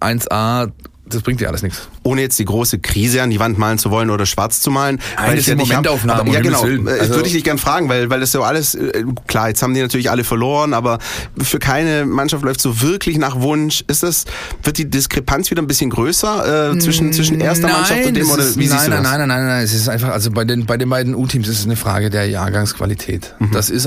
1A das bringt dir alles nichts. Ohne jetzt die große Krise an die Wand malen zu wollen oder schwarz zu malen. Nein, weil das sind ja Momentaufnahmen. Aber, ja, genau. Äh, also würde ich dich gern fragen, weil, weil das so alles, äh, klar, jetzt haben die natürlich alle verloren, aber für keine Mannschaft läuft so wirklich nach Wunsch. Ist das, wird die Diskrepanz wieder ein bisschen größer äh, zwischen, zwischen erster nein, Mannschaft und dem oder wie nein, siehst du das? Nein, nein, nein, nein, es ist einfach, also bei den, bei den beiden U-Teams ist es eine Frage der Jahrgangsqualität. Mhm. Das ist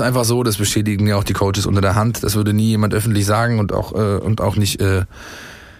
einfach so, das bestätigen ja auch die Coaches unter der Hand. Das würde nie jemand öffentlich sagen und auch, äh, und auch nicht, äh,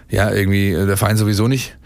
ja, irgendwie äh, der Verein sowieso nicht.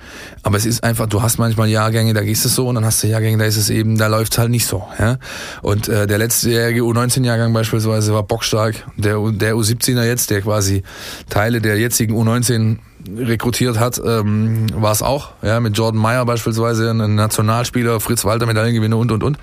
Aber es ist einfach, du hast manchmal Jahrgänge, da gehst es so und dann hast du Jahrgänge, da ist es eben, da läuft's halt nicht so. Ja? Und äh, der letztejährige U19-Jahrgang beispielsweise war bockstark. Der, der U17er jetzt, der quasi Teile der jetzigen U19 rekrutiert hat, ähm, war es auch. Ja, mit Jordan Meyer beispielsweise, ein Nationalspieler, Fritz Walter, Medaillengewinner und und und.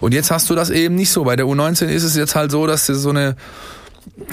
Und jetzt hast du das eben nicht so. Bei der U19 ist es jetzt halt so, dass du so eine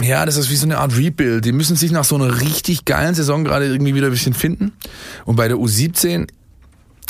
ja, das ist wie so eine Art Rebuild. Die müssen sich nach so einer richtig geilen Saison gerade irgendwie wieder ein bisschen finden. Und bei der U17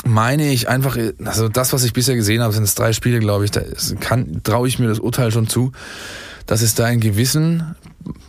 meine ich einfach, also das, was ich bisher gesehen habe, sind es drei Spiele, glaube ich, da kann, traue ich mir das Urteil schon zu, dass es da in gewissen,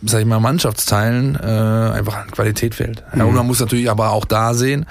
sag ich mal, Mannschaftsteilen äh, einfach an Qualität fehlt. Ja, und mhm. man muss natürlich aber auch da sehen,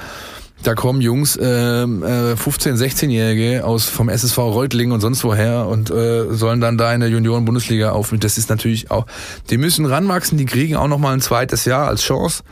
da kommen Jungs, äh, äh, 15-, 16-Jährige aus vom SSV Reutling und sonst woher und äh, sollen dann da in der Junioren-Bundesliga auf. Das ist natürlich auch, die müssen ranwachsen, die kriegen auch noch mal ein zweites Jahr als Chance.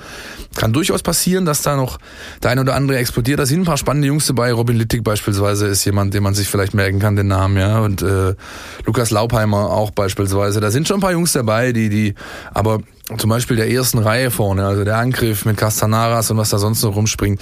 Kann durchaus passieren, dass da noch der eine oder andere explodiert. Da sind ein paar spannende Jungs dabei. Robin Littig beispielsweise ist jemand, den man sich vielleicht merken kann, den Namen, ja. Und äh, Lukas Laubheimer auch beispielsweise. Da sind schon ein paar Jungs dabei, die, die, aber zum Beispiel der ersten Reihe vorne, also der Angriff mit Castanaras und was da sonst noch rumspringt,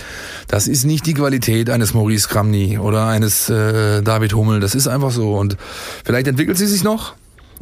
das ist nicht die Qualität eines Maurice Kramny oder eines äh, David Hummel. Das ist einfach so. Und vielleicht entwickelt sie sich noch,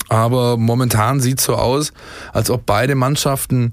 aber momentan sieht so aus, als ob beide Mannschaften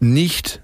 nicht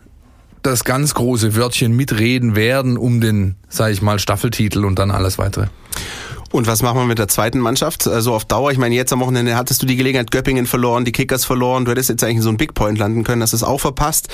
das ganz große Wörtchen mitreden werden um den, sag ich mal, Staffeltitel und dann alles weitere. Und was machen wir mit der zweiten Mannschaft? Also auf Dauer, ich meine, jetzt am Wochenende hattest du die Gelegenheit, Göppingen verloren, die Kickers verloren, du hättest jetzt eigentlich so ein Big Point landen können, das ist auch verpasst.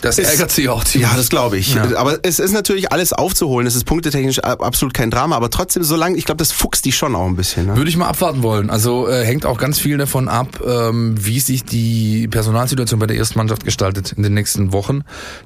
Das ist- ärgert sie auch ziemlich. Ja, das glaube ich. Ja. Aber es ist natürlich alles aufzuholen. Es ist punktetechnisch ab- absolut kein Drama. Aber trotzdem, solange, ich glaube, das fuchst die schon auch ein bisschen. Ne? Würde ich mal abwarten wollen. Also äh, hängt auch ganz viel davon ab, ähm, wie sich die Personalsituation bei der ersten Mannschaft gestaltet in den nächsten Wochen.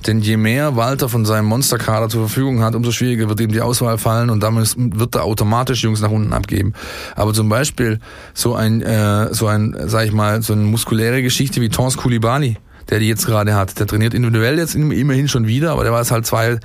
Denn je mehr Walter von seinem Monsterkader zur Verfügung hat, umso schwieriger wird ihm die Auswahl fallen und damit wird er automatisch Jungs nach unten abgeben. Aber zum Beispiel so ein, äh, so ein, sag ich mal, so eine muskuläre Geschichte wie Tons Koulibaly der die jetzt gerade hat. Der trainiert individuell jetzt immerhin schon wieder, aber der war jetzt halt zwei,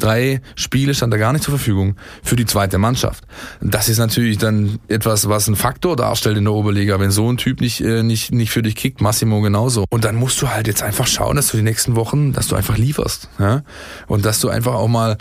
drei Spiele stand er gar nicht zur Verfügung für die zweite Mannschaft. Das ist natürlich dann etwas, was ein Faktor darstellt in der Oberliga, wenn so ein Typ nicht, äh, nicht, nicht für dich kickt, Massimo genauso. Und dann musst du halt jetzt einfach schauen, dass du die nächsten Wochen, dass du einfach lieferst. Ja? Und dass du einfach auch mal,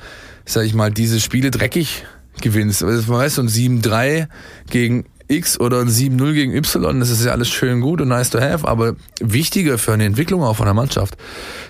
sag ich mal, diese Spiele dreckig gewinnst. Weißt du, ein 7-3 gegen X oder ein 7-0 gegen Y, das ist ja alles schön gut und nice to have, aber wichtiger für eine Entwicklung auch von der Mannschaft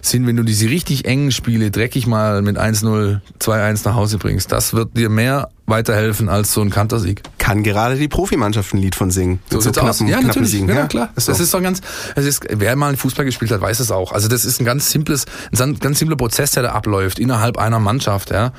sind, wenn du diese richtig engen Spiele dreckig mal mit 1-0, 2-1 nach Hause bringst. Das wird dir mehr weiterhelfen als so ein Kantersieg. Kann gerade die Profimannschaft ein Lied von singen. So aus. knappen- Ja, knappen natürlich. Siegen. Ja, klar. Ist so. Das ist doch ganz, es ist, wer mal Fußball gespielt hat, weiß es auch. Also das ist ein ganz simples, ein ganz simpler Prozess, der da abläuft innerhalb einer Mannschaft, ja.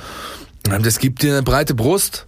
Das gibt dir eine breite Brust.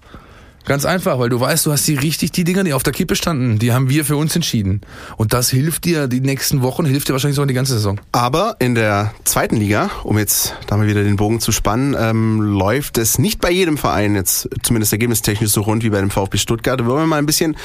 Ganz einfach, weil du weißt, du hast die richtig, die Dinger, die auf der Kippe standen, die haben wir für uns entschieden. Und das hilft dir die nächsten Wochen, hilft dir wahrscheinlich sogar die ganze Saison. Aber in der zweiten Liga, um jetzt da mal wieder den Bogen zu spannen, ähm, läuft es nicht bei jedem Verein jetzt zumindest ergebnistechnisch so rund wie bei dem VfB Stuttgart. Wollen wir mal ein bisschen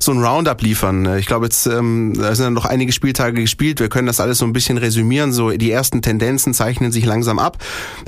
so ein Roundup liefern. Ich glaube jetzt, ähm, da sind ja noch einige Spieltage gespielt. Wir können das alles so ein bisschen resümieren. So die ersten Tendenzen zeichnen sich langsam ab.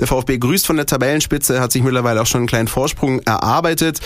Der VfB grüßt von der Tabellenspitze, hat sich mittlerweile auch schon einen kleinen Vorsprung erarbeitet.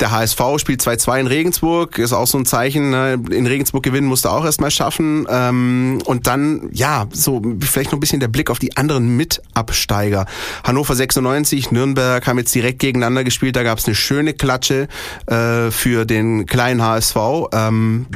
Der HSV spielt 2-2 in Regensburg, ist auch so ein Zeichen. Ne? In Regensburg gewinnen musste auch erstmal schaffen. Ähm, und dann, ja, so vielleicht noch ein bisschen der Blick auf die anderen Mitabsteiger. Hannover 96, Nürnberg haben jetzt direkt gegeneinander gespielt. Da gab es eine schöne Klatsche äh, für den kleinen HSV. Ähm,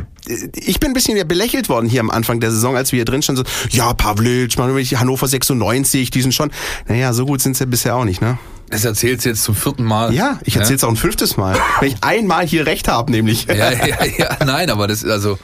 ich bin ein bisschen ja belächelt worden hier am Anfang der Saison, als wir hier drin standen. So, ja, Pavlic, Hannover 96, die sind schon. Naja, so gut sind sie bisher auch nicht, ne? Das erzählst du jetzt zum vierten Mal. Ja, ich erzähl's auch ein fünftes Mal. Wenn ich einmal hier recht habe, nämlich. Ja, ja, ja, nein, aber das ist also,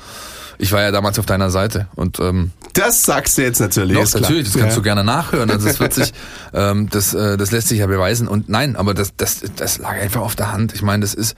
ich war ja damals auf deiner Seite und ähm, Das sagst du jetzt natürlich. Doch, natürlich, das kannst ja. du gerne nachhören. Also das wird sich, ähm, das, äh, das lässt sich ja beweisen. Und nein, aber das, das, das lag einfach auf der Hand. Ich meine, das ist,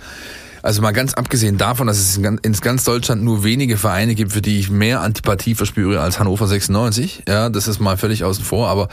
also mal ganz abgesehen davon, dass es in ganz, in ganz Deutschland nur wenige Vereine gibt, für die ich mehr Antipathie verspüre als Hannover 96. Ja, das ist mal völlig außen vor, aber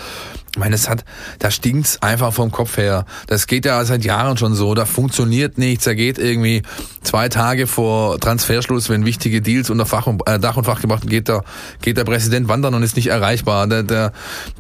ich meine, es hat, da stinkt's einfach vom Kopf her. Das geht ja seit Jahren schon so. Da funktioniert nichts. Da geht irgendwie zwei Tage vor Transferschluss, wenn wichtige Deals unter Fach und, äh, Dach und Fach gebracht, geht der, geht der Präsident wandern und ist nicht erreichbar. Der, der,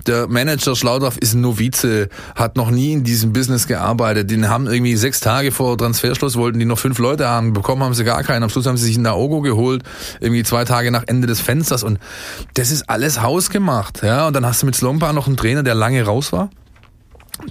der Manager Schlaudorf ist ein Novize, hat noch nie in diesem Business gearbeitet. Den haben irgendwie sechs Tage vor Transferschluss wollten die noch fünf Leute haben. Bekommen haben sie gar keinen. Am Schluss haben sie sich einen Naogo geholt. Irgendwie zwei Tage nach Ende des Fensters. Und das ist alles hausgemacht. Ja, und dann hast du mit Slompa noch einen Trainer, der lange raus war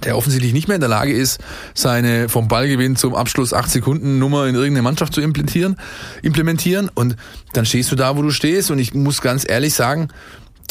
der offensichtlich nicht mehr in der Lage ist, seine vom Ballgewinn zum Abschluss 8 Sekunden Nummer in irgendeine Mannschaft zu implementieren, implementieren. Und dann stehst du da, wo du stehst. Und ich muss ganz ehrlich sagen,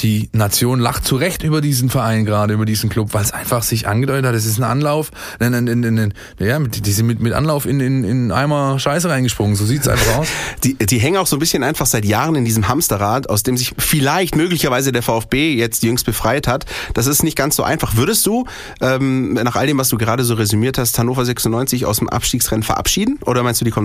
die Nation lacht zu Recht über diesen Verein gerade, über diesen Club, weil es einfach sich angedeutet hat, es ist ein Anlauf, in, in, in, ja, die sind mit, mit Anlauf in, in, in Eimer Scheiße reingesprungen, so sieht's einfach aus. Die, die hängen auch so ein bisschen einfach seit Jahren in diesem Hamsterrad, aus dem sich vielleicht möglicherweise der VfB jetzt jüngst befreit hat. Das ist nicht ganz so einfach. Würdest du, ähm, nach all dem, was du gerade so resümiert hast, Hannover 96 aus dem Abstiegsrennen verabschieden? Oder meinst du, die kommen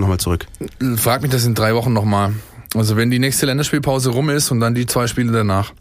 nochmal zurück? Frag mich das in drei Wochen nochmal. Also wenn die nächste Länderspielpause rum ist und dann die zwei Spiele danach.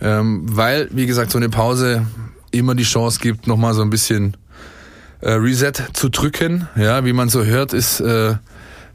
Ähm, weil, wie gesagt, so eine Pause immer die Chance gibt, nochmal so ein bisschen äh, Reset zu drücken. Ja, wie man so hört, ist äh,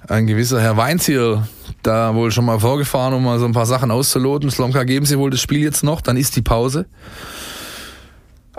ein gewisser Herr Weinziel da wohl schon mal vorgefahren, um mal so ein paar Sachen auszuloten. Slomka geben sie wohl das Spiel jetzt noch, dann ist die Pause.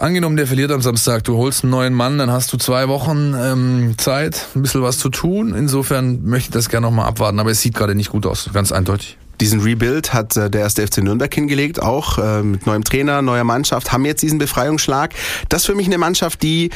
Angenommen, der verliert am Samstag, du holst einen neuen Mann, dann hast du zwei Wochen ähm, Zeit, ein bisschen was zu tun. Insofern möchte ich das gerne nochmal abwarten, aber es sieht gerade nicht gut aus, ganz eindeutig. Diesen Rebuild hat äh, der erste FC Nürnberg hingelegt, auch äh, mit neuem Trainer, neuer Mannschaft, haben jetzt diesen Befreiungsschlag. Das ist für mich eine Mannschaft, die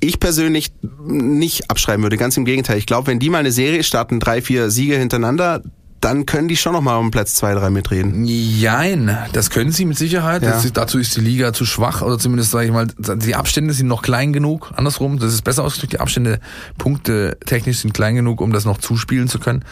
ich persönlich nicht abschreiben würde. Ganz im Gegenteil. Ich glaube, wenn die mal eine Serie starten, drei, vier Siege hintereinander, dann können die schon nochmal um Platz zwei, drei mitreden. Jein, das können sie mit Sicherheit. Ja. Ist, dazu ist die Liga zu schwach oder zumindest sage ich mal, die Abstände sind noch klein genug. Andersrum, das ist besser ausgedrückt. Die Abstände, Punkte technisch sind klein genug, um das noch zuspielen zu können.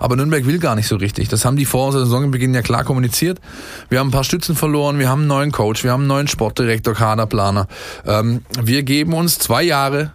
Aber Nürnberg will gar nicht so richtig. Das haben die vor der Saisonbeginn ja klar kommuniziert. Wir haben ein paar Stützen verloren, wir haben einen neuen Coach, wir haben einen neuen Sportdirektor, Kaderplaner. Ähm, wir geben uns zwei Jahre,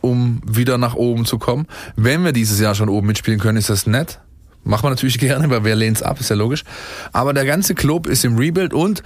um wieder nach oben zu kommen. Wenn wir dieses Jahr schon oben mitspielen können, ist das nett. Macht man natürlich gerne, weil wer lehnt's ab, ist ja logisch. Aber der ganze Club ist im Rebuild und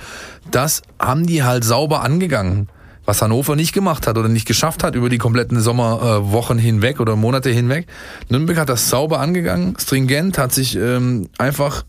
das haben die halt sauber angegangen. Was Hannover nicht gemacht hat oder nicht geschafft hat über die kompletten Sommerwochen hinweg oder Monate hinweg. Nürnberg hat das sauber angegangen, stringent, hat sich ähm, einfach,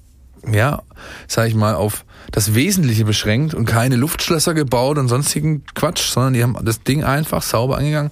ja, sag ich mal, auf das Wesentliche beschränkt und keine Luftschlösser gebaut und sonstigen Quatsch, sondern die haben das Ding einfach sauber angegangen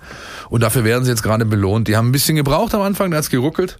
und dafür werden sie jetzt gerade belohnt. Die haben ein bisschen gebraucht am Anfang, da hat's geruckelt.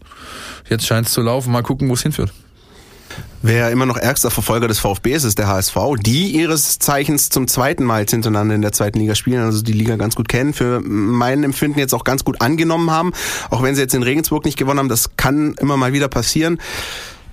Jetzt scheint's zu laufen. Mal gucken, wo es hinführt. Wer immer noch ärgster Verfolger des VfB ist, ist der HSV, die ihres Zeichens zum zweiten Mal hintereinander in der zweiten Liga spielen, also die Liga ganz gut kennen, für mein Empfinden jetzt auch ganz gut angenommen haben, auch wenn sie jetzt in Regensburg nicht gewonnen haben, das kann immer mal wieder passieren.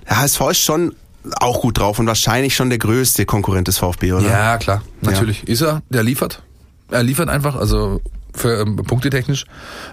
Der HSV ist schon auch gut drauf und wahrscheinlich schon der größte Konkurrent des VfB, oder? Ja, klar, natürlich. Ist er, der liefert. Er liefert einfach, also für ähm, punktetechnisch,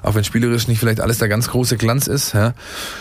auch wenn spielerisch nicht vielleicht alles der ganz große Glanz ist. Ja.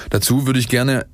Dazu würde ich gerne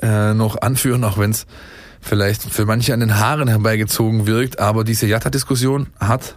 äh, noch anführen, auch wenn es vielleicht für manche an den Haaren herbeigezogen wirkt, aber diese Jatta-Diskussion hat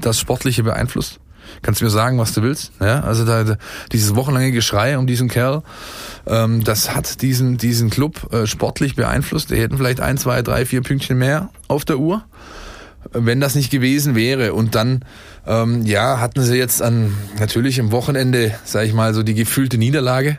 das Sportliche beeinflusst. Kannst du mir sagen, was du willst? Ja, also da, dieses wochenlange Geschrei um diesen Kerl, ähm, das hat diesen diesen Club äh, sportlich beeinflusst. Die hätten vielleicht ein, zwei, drei, vier Pünktchen mehr auf der Uhr, wenn das nicht gewesen wäre. Und dann ähm, ja hatten sie jetzt an natürlich im Wochenende, sag ich mal, so die gefühlte Niederlage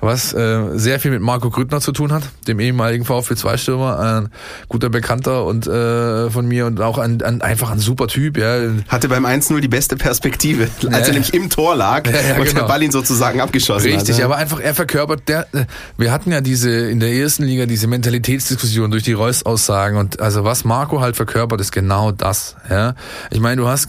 was äh, sehr viel mit Marco Grüttner zu tun hat, dem ehemaligen VfB-2-Stürmer, ein guter Bekannter und äh, von mir und auch ein, ein, einfach ein super Typ. Ja. Hatte beim 1-0 die beste Perspektive, als Ja. er nämlich im Tor lag Ja, ja, und genau. der Ball ihn sozusagen abgeschossen Richtig, hat. ja. aber einfach er verkörpert der äh, wir hatten ja diese in der ersten Liga diese Mentalitätsdiskussion durch die Reus Aussagen und also was Marco halt verkörpert ist genau das, ja. Ich meine, du hast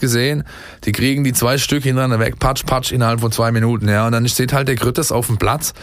gesehen, die kriegen die zwei Stück hintereinander weg, patsch patsch innerhalb von zwei Minuten, ja, und dann steht halt der Grütters auf dem Platz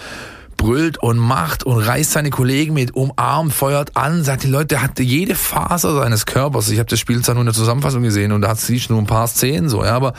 brüllt und macht und reißt seine Kollegen mit, umarmt, feuert an, sagt die Leute, der hatte jede Faser seines Körpers. Ich habe das Spiel zwar nur in der Zusammenfassung gesehen und da hat sie nur ein paar Szenen so, ja, aber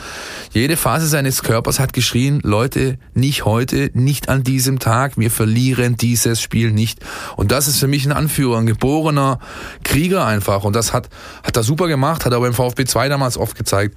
jede Phase seines Körpers hat geschrien, Leute, nicht heute, nicht an diesem Tag, wir verlieren dieses Spiel nicht. Und das ist für mich ein Anführer, ein geborener Krieger einfach. Und das hat, hat er super gemacht, hat er beim VfB 2 damals oft gezeigt.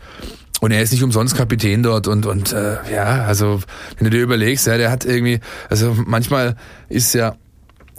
Und er ist nicht umsonst Kapitän dort und und äh, ja, also wenn du dir überlegst, ja, der hat irgendwie, also manchmal ist ja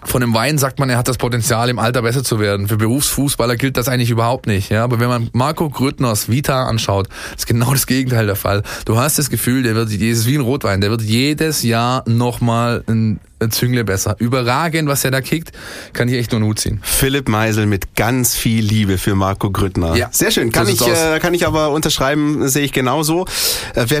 von dem Wein sagt man, er hat das Potenzial, im Alter besser zu werden. Für Berufsfußballer gilt das eigentlich überhaupt nicht. Ja, aber wenn man Marco Grüttners Vita anschaut, ist genau das Gegenteil der Fall. Du hast das Gefühl, der wird, das ist wie ein Rotwein, der wird jedes Jahr nochmal ein Züngle besser. Überragend, was er da kickt, kann ich echt nur einen Hut ziehen. Philipp Meisel mit ganz viel Liebe für Marco Grüttner. Ja, Sehr schön. Kann ich, äh, kann ich aber unterschreiben, sehe ich genauso. Äh, wer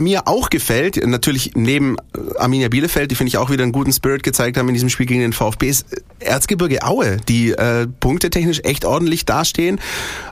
mir auch gefällt, natürlich neben äh, Arminia Bielefeld, die finde ich auch wieder einen guten Spirit gezeigt haben in diesem Spiel gegen den VfB, ist Erzgebirge Aue, die äh, punktetechnisch echt ordentlich dastehen.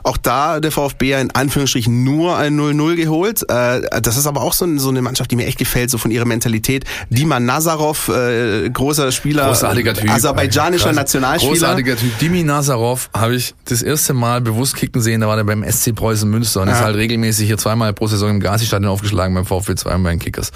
Auch da der VfB ja in Anführungsstrichen nur ein 0-0 geholt. Äh, das ist aber auch so, so eine Mannschaft, die mir echt gefällt, so von ihrer Mentalität. Dima Nazarov, äh, großer Spieler, Großartiger Typ. aserbaidschanischer Krass. Nationalspieler. Großartiger Typ. Dimi Nazarov habe ich das erste Mal bewusst kicken sehen, da war der beim SC Preußen Münster und Ja. ist halt regelmäßig hier zweimal pro Saison im Gazi-Stadion aufgeschlagen beim VfB 2 und bei den Kickers.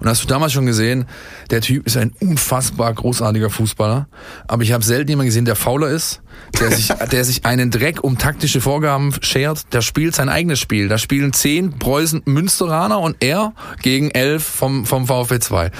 Und hast du damals schon gesehen, der Typ ist ein unfassbar großartiger Fußballer, aber ich habe selten jemanden gesehen, der fauler ist, der sich, der sich einen Dreck um taktische Vorgaben schert, der spielt sein eigenes Spiel. Da spielen zehn Preußen Münsteraner und er gegen elf vom, vom VfB 2.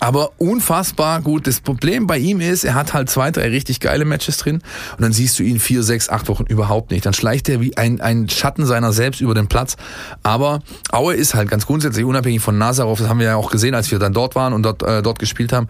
Aber unfassbar gut. Das Problem bei ihm ist, er hat halt zwei, drei richtig geile Matches drin und dann siehst du ihn vier, sechs, acht Wochen überhaupt nicht. Dann schleicht er wie ein, ein Schatten seiner selbst über den Platz. Aber Aue ist halt ganz grundsätzlich unabhängig von Nazarov, das haben wir ja auch gesehen, als wir dann dort waren und dort, äh, dort gespielt haben,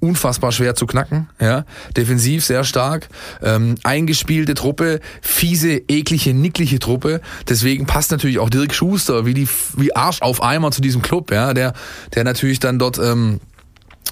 unfassbar schwer zu knacken. Ja, defensiv sehr stark, ähm, eingespielte Truppe, fiese, eklige, nickliche Truppe. Deswegen passt natürlich auch Dirk Schuster wie die wie Arsch auf Eimer zu diesem Club. Ja, der der natürlich dann dort ähm,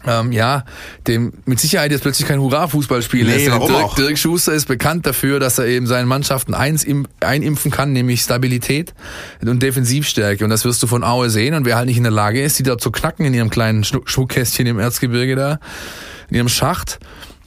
ähm, ja, dem mit Sicherheit jetzt plötzlich kein Hurra-Fußballspiel Nee, ist. Dirk? Dirk Schuster ist bekannt dafür, dass er eben seinen Mannschaften eins im, einimpfen kann, nämlich Stabilität und Defensivstärke. Und das wirst du von Aue sehen. Und wer halt nicht in der Lage ist, die da zu knacken in ihrem kleinen Schmuckkästchen im Erzgebirge da, in ihrem Schacht,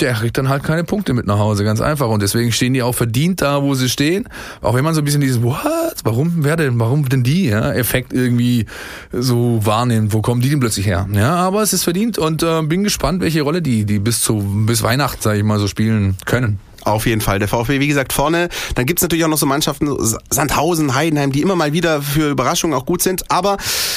der kriegt dann halt keine Punkte mit nach Hause, ganz einfach. Und deswegen stehen die auch verdient da, wo sie stehen. Auch wenn man so ein bisschen dieses, what? Warum, wer denn, warum denn die, ja, Effekt irgendwie so wahrnimmt. Wo kommen die denn plötzlich her? Ja, aber es ist verdient und äh, bin gespannt, welche Rolle die, die bis zu, bis Weihnachten, sag ich mal, so spielen können. Auf jeden Fall. Der VfB, wie gesagt, vorne. Dann gibt's natürlich auch noch so Mannschaften, Sandhausen, Heidenheim, die immer mal wieder für Überraschungen auch gut sind. Aber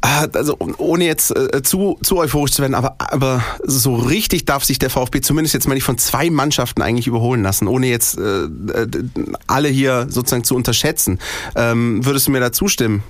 also ohne jetzt äh, zu, zu euphorisch zu werden, aber, aber so richtig darf sich der VfB zumindest jetzt mal nicht von zwei Mannschaften eigentlich überholen lassen, ohne jetzt äh, äh alle hier sozusagen zu unterschätzen. Ähm, würdest du mir da zustimmen?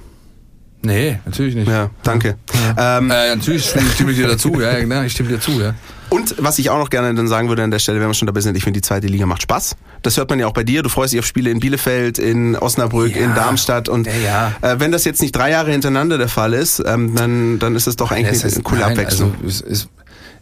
Nee, natürlich nicht. Ja, danke. Ja. Ähm, äh, natürlich stimme ich dir dazu, ja, ja, ich stimme dir zu, ja. Und was ich auch noch gerne dann sagen würde an der Stelle, wenn wir schon dabei sind, ich finde die zweite Liga macht Spaß. Das hört man ja auch bei dir. Du freust dich auf Spiele in Bielefeld, in Osnabrück, ja. in Darmstadt. Und ja, ja. Äh, wenn das jetzt nicht drei Jahre hintereinander der Fall ist, ähm, dann, dann ist es doch eigentlich eine, eine coole nein, Abwechslung. Also, es, es,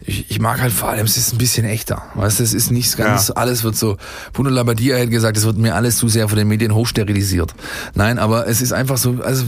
ich, ich mag halt vor allem, es ist ein bisschen echter. Weißt du, es ist nicht ganz, ja. alles wird so, Bruno Labbadia hat gesagt, es wird mir alles zu sehr von den Medien hochsterilisiert. Nein, aber es ist einfach so, also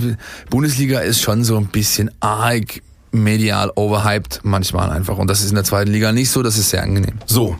Bundesliga ist schon so ein bisschen arg medial overhyped manchmal einfach. Und das ist in der zweiten Liga nicht so, das ist sehr angenehm. So,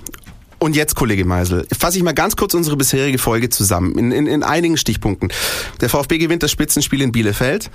und jetzt, Kollege Meisel, fasse ich mal ganz kurz unsere bisherige Folge zusammen, in, in, in einigen Stichpunkten. Der VfB gewinnt das Spitzenspiel in Bielefeld.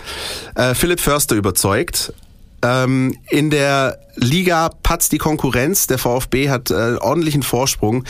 Äh, Philipp Förster überzeugt. Ähm, in der Liga patzt die Konkurrenz. Der VfB hat äh, ordentlichen Vorsprung.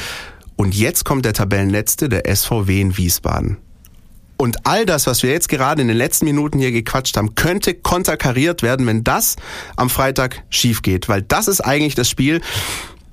Und jetzt kommt der Tabellenletzte, der SVW in Wiesbaden. Und all das, was wir jetzt gerade in den letzten Minuten hier gequatscht haben, könnte konterkariert werden, wenn das am Freitag schief geht. Weil das ist eigentlich das Spiel,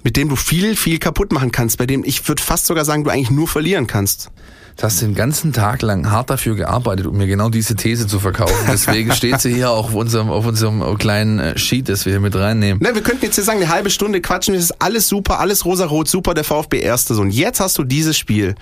mit dem du viel, viel kaputt machen kannst, bei dem ich würde fast sogar sagen, du eigentlich nur verlieren kannst. Du hast den ganzen Tag lang hart dafür gearbeitet, um mir genau diese These zu verkaufen. Deswegen steht sie hier auch auf unserem, auf unserem kleinen äh, Sheet, das wir hier mit reinnehmen. Ne, wir könnten jetzt hier sagen, eine halbe Stunde quatschen, es ist alles super, alles rosa-rot, super, der VfB Erste. So, und jetzt hast du dieses Spiel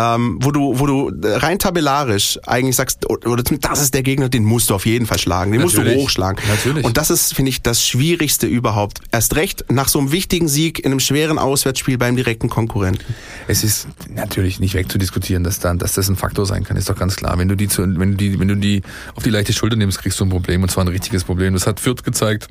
ähm, wo du, wo du rein tabellarisch eigentlich sagst, oder das ist der Gegner, den musst du auf jeden Fall schlagen, den Natürlich. musst du hochschlagen. Natürlich. Und das ist, finde ich, das Schwierigste überhaupt. Erst recht nach so einem wichtigen Sieg in einem schweren Auswärtsspiel beim direkten Konkurrenten. Es ist natürlich nicht wegzudiskutieren, dass dann, dass das ein Faktor sein kann, ist doch ganz klar. Wenn du die, zu, wenn du die, wenn du die auf die leichte Schulter nimmst, kriegst du ein Problem und zwar ein richtiges Problem. Das hat Fürth gezeigt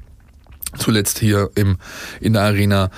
zuletzt hier im in der Arena.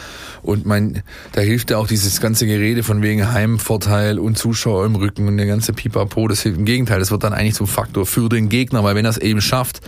Und mein da hilft ja auch dieses ganze Gerede von wegen Heimvorteil und Zuschauer im Rücken und der ganze Pipapo. Das hilft im Gegenteil das wird dann eigentlich zum Faktor für den Gegner. Weil wenn er es eben schafft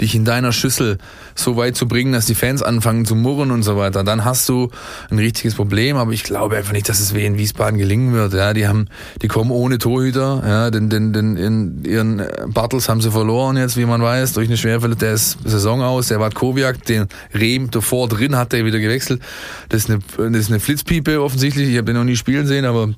dich in deiner Schüssel so weit zu bringen dass die Fans anfangen zu murren und so weiter dann hast du ein richtiges Problem. Aber ich glaube einfach nicht dass es wie in Wiesbaden gelingen wird. Ja die haben die kommen ohne Torhüter. Ja denn denn, denn in ihren Bartels haben sie verloren jetzt wie man weiß durch eine Schwerfälle der ist Saison aus. Der war Koviak den Rehm davor drin hat er wieder gewechselt. Das ist eine, das ist eine Flitzpiepe offensichtlich. Ich habe den noch nie spielen sehen, aber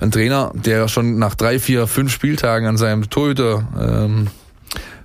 ein Trainer, der schon nach drei, vier, fünf Spieltagen an seinem Torhüter ähm,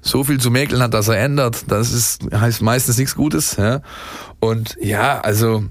so viel zu mäkeln hat, dass er ändert, das ist, heißt meistens nichts Gutes. Ja? Und ja, also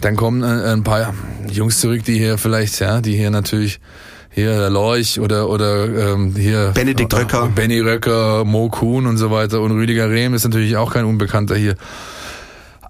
dann kommen ein paar Jungs zurück, die hier vielleicht, ja, die hier natürlich hier der Lorch oder oder ähm, hier Benedikt Röcker, Benny Röcker, Mo Kuhn und so weiter und Rüdiger Rehm ist natürlich auch kein Unbekannter hier.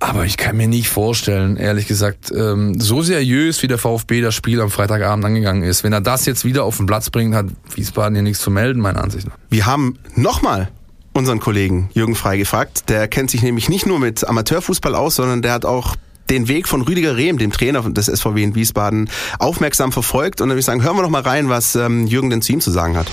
Aber ich kann mir nicht vorstellen, ehrlich gesagt, ähm, so seriös wie der VfB das Spiel am Freitagabend angegangen ist. Wenn er das jetzt wieder auf den Platz bringt, hat Wiesbaden hier nichts zu melden, meiner Ansicht nach. Wir haben nochmal unseren Kollegen Jürgen Frei gefragt. Der kennt sich nämlich nicht nur mit Amateurfußball aus, sondern der hat auch den Weg von Rüdiger Rehm, dem Trainer des SVW in Wiesbaden, aufmerksam verfolgt. Und dann würde ich sagen, hören wir noch mal rein, was ähm, Jürgen denn zu ihm zu sagen hat.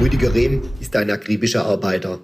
Rüdiger Rehm ist ein akribischer Arbeiter.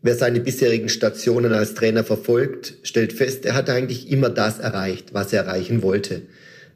Wer seine bisherigen Stationen als Trainer verfolgt, stellt fest, er hat eigentlich immer das erreicht, was er erreichen wollte.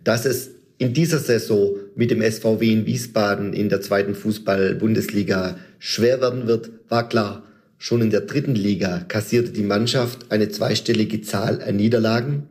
Dass es in dieser Saison mit dem SVW in Wiesbaden in der zweiten Fußball-Bundesliga schwer werden wird, war klar. Schon in der dritten Liga kassierte die Mannschaft eine zweistellige Zahl an Niederlagen.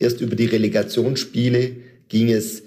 Erst über die Relegationsspiele ging es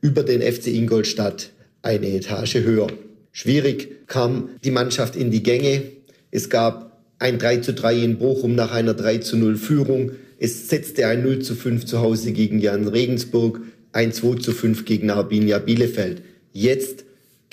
über den FC Ingolstadt eine Etage höher. Schwierig kam die Mannschaft in die Gänge. Es gab ein 3 zu 3 in Bochum nach einer 3 zu 0 Führung. Es setzte ein 0 zu 5 zu Hause gegen Jan Regensburg, ein 2 zu 5 gegen Arbinia Bielefeld. Jetzt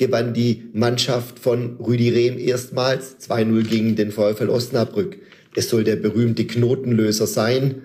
gewann die Mannschaft von Rüdi Rehm erstmals 2-0 gegen den VfL Osnabrück. Es soll der berühmte Knotenlöser sein.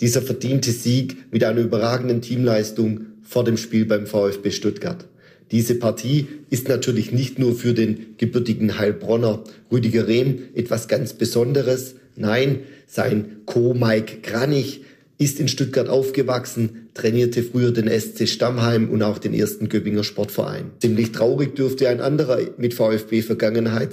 Dieser verdiente Sieg mit einer überragenden Teamleistung vor dem Spiel beim VfB Stuttgart. Diese Partie ist natürlich nicht nur für den gebürtigen Heilbronner Rüdiger Rehm etwas ganz Besonderes. Nein, sein Co. Mike Granich ist in Stuttgart aufgewachsen, trainierte früher den SC Stammheim und auch den ersten Göbinger Sportverein. Ziemlich traurig dürfte ein anderer mit VfB-Vergangenheit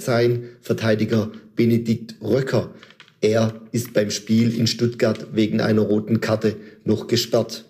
sein, Verteidiger Benedikt Röcker. Er ist beim Spiel in Stuttgart wegen einer roten Karte noch gesperrt.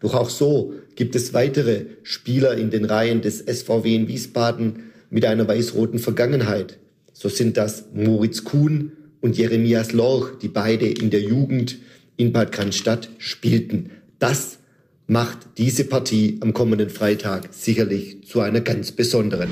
Doch auch so gibt es weitere Spieler in den Reihen des SVW in Wiesbaden mit einer weiß-roten Vergangenheit. So sind das Moritz Kuhn und Jeremias Lorch, die beide in der Jugend in Bad Cannstatt spielten. Das macht diese Partie am kommenden Freitag sicherlich zu einer ganz besonderen.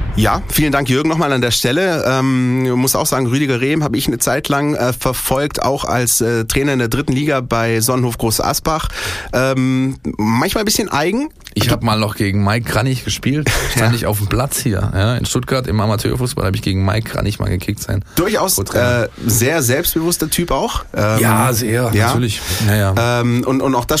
Ja, vielen Dank Jürgen nochmal an der Stelle. Ähm, muss auch sagen, Rüdiger Rehm habe ich eine Zeit lang äh, verfolgt, auch als äh, Trainer in der dritten Liga bei Sonnenhof Groß Asbach. Ähm, manchmal ein bisschen eigen. Ich habe mal noch gegen Mike Kranich gespielt, stand ja. ich auf dem Platz hier ja, in Stuttgart im Amateurfußball habe ich gegen Mike Kranich mal gekickt sein. Durchaus äh, sehr selbstbewusster Typ auch. Ähm, ja, sehr, ja. natürlich. Ja, ähm, und, und auch das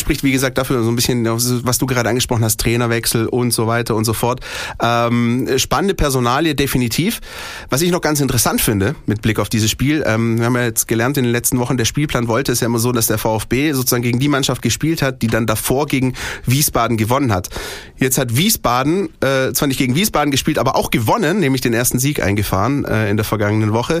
spricht, wie gesagt, dafür so ein bisschen, was du gerade angesprochen hast, Trainerwechsel und so weiter und so fort. Ähm, spannende Person Personalie definitiv. Was ich noch ganz interessant finde mit Blick auf dieses Spiel, ähm, wir haben ja jetzt gelernt in den letzten Wochen, der Spielplan wollte es ja immer so, dass der VfB sozusagen gegen die Mannschaft gespielt hat, die dann davor gegen Wiesbaden gewonnen hat. Jetzt hat Wiesbaden äh, zwar nicht gegen Wiesbaden gespielt, aber auch gewonnen, nämlich den ersten Sieg eingefahren äh, in der vergangenen Woche.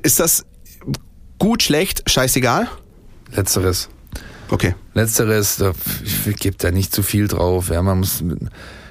Ist das gut, schlecht, scheißegal? Letzteres. Okay. Letzteres, da, ich gebe da nicht zu viel drauf. Ja, man muss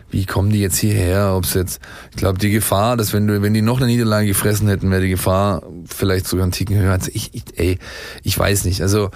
wie kommen die jetzt hierher? Ob's jetzt, ich glaube, die Gefahr, dass wenn du, wenn die noch eine Niederlage gefressen hätten, wäre die Gefahr vielleicht sogar einen Ticken höher. Also ich, ich, ey, ich weiß nicht. Also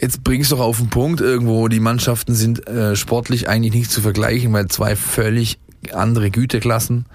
jetzt bringst du doch auf den Punkt irgendwo, die Mannschaften sind äh, sportlich eigentlich nicht zu vergleichen, weil zwei völlig andere Güteklassen.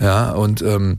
Ja, und ähm,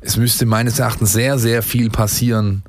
es müsste meines Erachtens sehr, sehr viel passieren,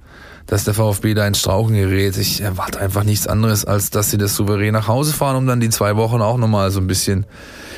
dass der VfB da ins Strauchen gerät. Ich erwarte einfach nichts anderes, als dass sie das souverän nach Hause fahren, um dann die zwei Wochen auch nochmal so ein bisschen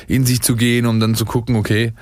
in sich zu gehen, um dann zu gucken, okay,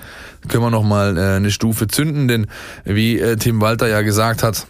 können wir noch mal äh, eine Stufe zünden, denn wie äh, Tim Walter ja gesagt hat,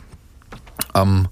am,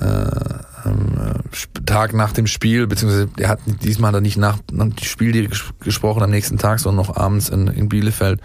äh, am äh, Tag nach dem Spiel, beziehungsweise er hat diesmal er nicht nach, nach dem Spiel gesprochen am nächsten Tag, sondern noch abends in, in Bielefeld.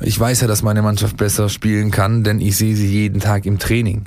Ich weiß ja, dass meine Mannschaft besser spielen kann, denn ich sehe sie jeden Tag im Training.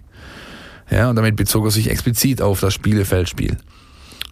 Ja, und damit bezog er sich explizit auf das Spielefeldspiel.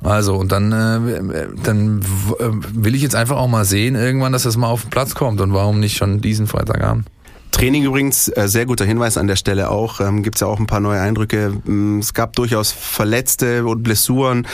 Also und dann, äh, dann äh, will ich jetzt einfach auch mal sehen, irgendwann, dass das mal auf den Platz kommt und warum nicht schon diesen Freitagabend. Training übrigens, äh, sehr guter Hinweis an der Stelle auch, ähm, gibt es ja auch ein paar neue Eindrücke. Mm, es gab durchaus Verletzte und Blessuren.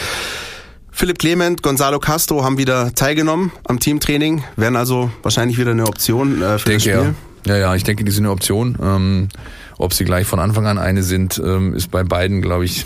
Philipp Clement, Gonzalo Castro haben wieder teilgenommen am Teamtraining, werden also wahrscheinlich wieder eine Option äh, für denke, das Spiel. Ja. ja, ja, ich denke, die sind eine Option. Ähm, ob sie gleich von Anfang an eine sind, ähm, ist bei beiden, glaube ich,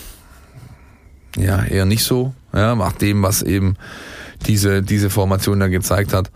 ja, eher nicht so. Ja, nach dem, was eben diese, diese Formation da gezeigt hat.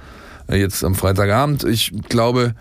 Äh, jetzt am Freitagabend. Ich glaube,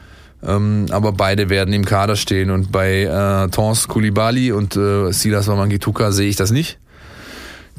ähm, aber beide werden im Kader stehen und bei äh, Tons Koulibaly und äh, Silas Wamangituka sehe ich das nicht.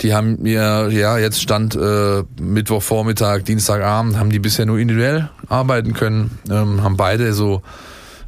Die haben mir, ja, jetzt stand äh, Mittwochvormittag, Dienstagabend, haben die bisher nur individuell arbeiten können, ähm, haben beide so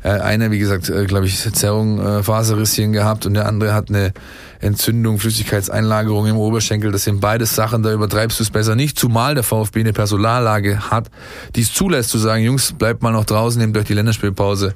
äh, einer, wie gesagt, äh, glaube ich, Zerrung, äh, Faserrisschen gehabt und der andere hat eine Entzündung, Flüssigkeitseinlagerung im Oberschenkel. Das sind beides Sachen, da übertreibst du es besser nicht, zumal der VfB eine Personallage hat, die es zulässt zu sagen, Jungs, bleibt mal noch draußen, nehmt euch die Länderspielpause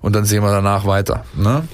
und dann sehen wir danach weiter. Ne?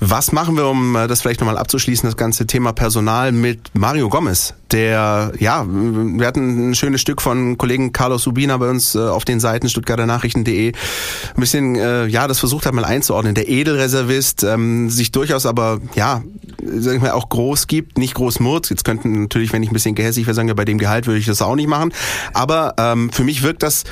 Was machen wir, um äh, das vielleicht nochmal abzuschließen, das ganze Thema Personal mit Mario Gomez? Der, ja, wir hatten ein schönes Stück von Kollegen Carlos Ubina bei uns äh, auf den Seiten stuttgarter Nachrichten.de. Ein bisschen, äh, ja, das versucht hat mal einzuordnen. Der Edelreservist, ähm, sich durchaus aber, ja, sag ich mal, auch groß gibt, nicht groß murrt. Jetzt könnten natürlich, wenn ich ein bisschen gehässig wäre, sagen, ja, bei dem Gehalt würde ich das auch nicht machen. Aber ähm, für mich wirkt das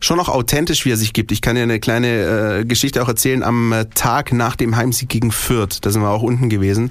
schon noch authentisch, wie er sich gibt. Ich kann dir eine kleine äh, Geschichte auch erzählen am Tag nach dem Heimsieg gegen Fürth Fürth. Da sind wir auch unten gewesen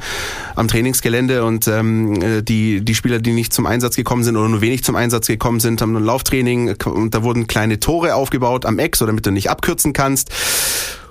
am Trainingsgelände und ähm, äh, die, die Spieler, die nicht zum Einsatz gekommen sind oder nur wenig zum Einsatz gekommen sind, haben ein Lauftraining und da wurden kleine Tore aufgebaut am Eck, so damit du nicht abkürzen kannst.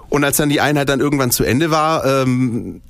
Und als dann die Einheit dann irgendwann zu Ende war, ähm,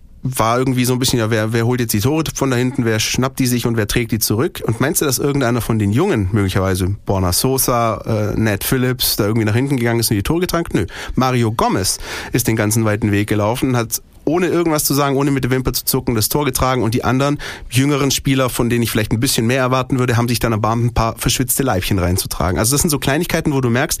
war irgendwie so ein bisschen, ja, wer, wer holt jetzt die Tore von da hinten, wer schnappt die sich und wer trägt die zurück? Und meinst du, dass irgendeiner von den Jungen, möglicherweise Borna Sosa, äh, Ned Phillips, da irgendwie nach hinten gegangen ist und die Tore getragen? Nö. Mario Gomez ist den ganzen weiten Weg gelaufen, hat ohne irgendwas zu sagen, ohne mit der Wimper zu zucken, das Tor getragen und die anderen jüngeren Spieler, von denen ich vielleicht ein bisschen mehr erwarten würde, haben sich dann erbarmt, ein paar verschwitzte Leibchen reinzutragen. Also das sind so Kleinigkeiten, wo du merkst,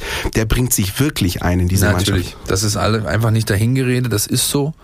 der bringt sich wirklich ein in diese Natürlich. Mannschaft. Das ist alle einfach nicht dahingeredet, das ist so.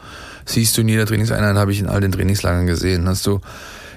siehst du in jeder Trainingseinheit, habe ich in all den Trainingslagern gesehen. Hast du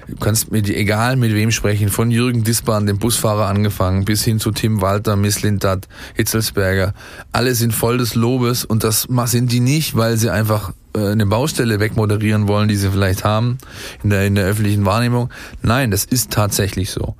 Du kannst mit, egal mit wem sprechen, von Jürgen Dispan, dem Busfahrer angefangen, bis hin zu Tim Walter, Miss Lindat, Hitzelsberger. Alle sind voll des Lobes und das sind die nicht, weil sie einfach eine Baustelle wegmoderieren wollen, die sie vielleicht haben in der, in der öffentlichen Wahrnehmung. Nein, das ist tatsächlich so.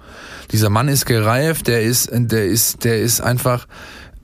Dieser Mann ist gereift, der ist, der ist, der ist einfach,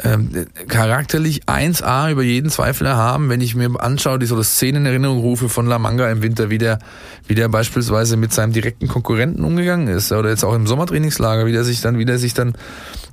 ähm, charakterlich 1A über jeden Zweifel erhaben, wenn ich mir anschaue, die so Szenen in Erinnerung rufe von La Manga im Winter, wie der, wie der beispielsweise mit seinem direkten Konkurrenten umgegangen ist, oder jetzt auch im Sommertrainingslager, wie der sich dann, wie der sich dann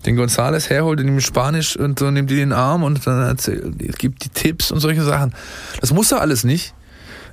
den Gonzales herholt in dem Spanisch und so nimmt die den Arm und dann erzählt, gibt die Tipps und solche Sachen. Das muss er alles nicht.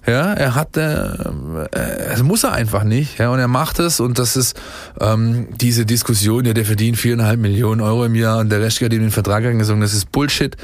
Ja, er hat, äh, äh, muss er einfach nicht. Ja, und er macht es und das ist ähm, diese Diskussion, ja, der verdient viereinhalb Millionen Euro im Jahr und der Rest hat ihm den Vertrag angesungen. Das ist Bullshit.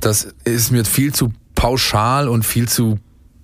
Das ist mir viel zu pauschal und viel zu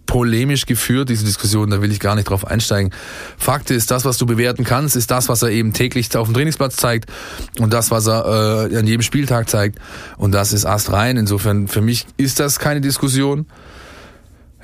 polemisch geführt, diese Diskussion, da will ich gar nicht drauf einsteigen. Fakt ist, das, was du bewerten kannst, ist das, was er eben täglich auf dem Trainingsplatz zeigt und das, was er äh, an jedem Spieltag zeigt und das ist astrein. Insofern, für mich ist das keine Diskussion.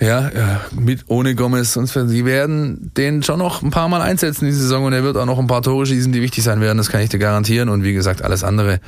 Ja, mit ohne Gomez, sonst sie werden den schon noch ein paar Mal einsetzen diese Saison und er wird auch noch ein paar Tore schießen, die wichtig sein werden, das kann ich dir garantieren. Und wie gesagt, alles andere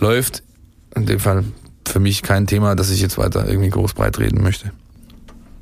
läuft. In dem Fall für mich kein Thema, dass ich jetzt weiter irgendwie groß breit reden möchte.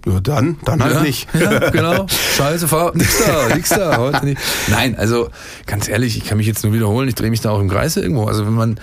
Ja, dann, dann halt ja, nicht. Ja, genau. Scheiße, fahr, nix da, nix da, heute nicht. Nein, also ganz ehrlich, ich kann mich jetzt nur wiederholen, ich drehe mich da auch im Kreis irgendwo. Also wenn man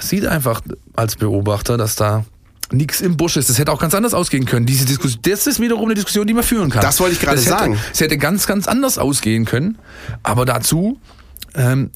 sieht einfach als Beobachter, dass da nichts im Busch ist. Das hätte auch ganz anders ausgehen können. Diese Diskussion, das ist wiederum eine Diskussion, die man führen kann. Das wollte ich gerade sagen. Es hätte ganz, ganz anders ausgehen können. Aber dazu ähm,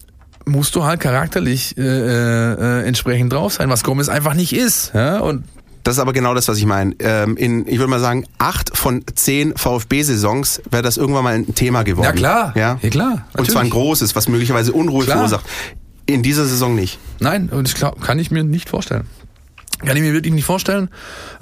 musst du halt charakterlich äh, äh, entsprechend drauf sein, was Gomez einfach nicht ist. Ja? Und das ist aber genau das, was ich meine. Ähm, in, ich würde mal sagen, acht von zehn VfB-Saisons wäre das irgendwann mal ein Thema geworden. Ja klar, ja, ja klar. Natürlich. Und zwar ein großes, was möglicherweise Unruhe klar. verursacht. In dieser Saison nicht. Nein, und ich glaub, kann ich mir nicht vorstellen. Kann ich mir wirklich nicht vorstellen.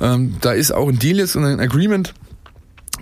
Ähm, da ist auch ein Deal jetzt und ein Agreement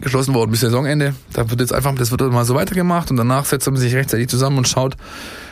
geschlossen worden bis Saisonende. Da wird jetzt einfach, das wird mal so weitergemacht und danach setzt man sich rechtzeitig zusammen und schaut,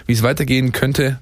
wie es weitergehen könnte.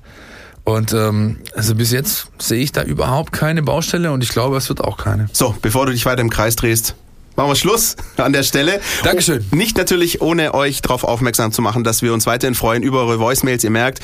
Und ähm, also bis jetzt sehe ich da überhaupt keine Baustelle und ich glaube, es wird auch keine. So, bevor du dich weiter im Kreis drehst, machen wir Schluss an der Stelle. Dankeschön. Und nicht natürlich ohne euch darauf aufmerksam zu machen, dass wir uns weiterhin freuen über eure Voicemails. Ihr merkt,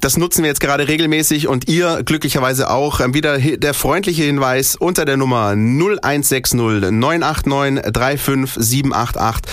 das nutzen wir jetzt gerade regelmäßig und ihr glücklicherweise auch. Ähm, wieder der freundliche Hinweis unter der Nummer 0160 989 35788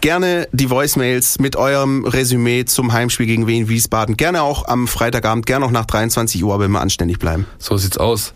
gerne die Voicemails mit eurem Resümee zum Heimspiel gegen Wien Wiesbaden. Gerne auch am Freitagabend, gerne auch nach 23 Uhr, aber immer anständig bleiben. So sieht's aus.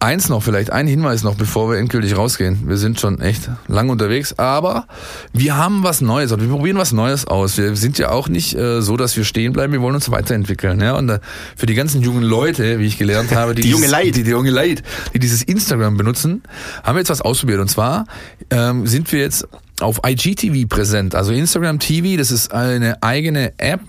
Eins noch, vielleicht ein Hinweis noch, bevor wir endgültig rausgehen. Wir sind schon echt lang unterwegs, aber wir haben was Neues und wir probieren was Neues aus. Wir sind ja auch nicht äh, so, dass wir stehen bleiben, wir wollen uns weiterentwickeln. Ja? Und äh, für die ganzen jungen Leute, wie ich gelernt habe, die, die junge Leid. Die, die junge Leid, die dieses Instagram benutzen, haben wir jetzt was ausprobiert. Und zwar ähm, sind wir jetzt auf IGTV präsent. Also Instagram TV, das ist eine eigene App.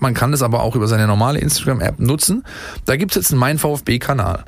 Man kann das aber auch über seine normale Instagram-App nutzen. Da gibt's jetzt einen Mein VfB-Kanal.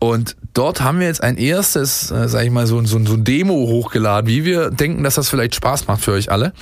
Und dort haben wir jetzt ein erstes, äh, sag ich mal, so, so, so ein Demo hochgeladen, wie wir denken, dass das vielleicht Spaß macht für euch alle.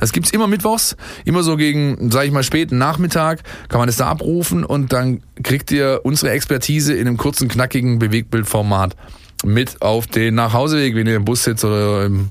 Das gibt's immer mittwochs, immer so gegen, sag ich mal, späten Nachmittag, kann man das da abrufen und dann kriegt ihr unsere Expertise in einem kurzen, knackigen Bewegbildformat mit auf den Nachhauseweg, wenn ihr im Bus sitzt oder im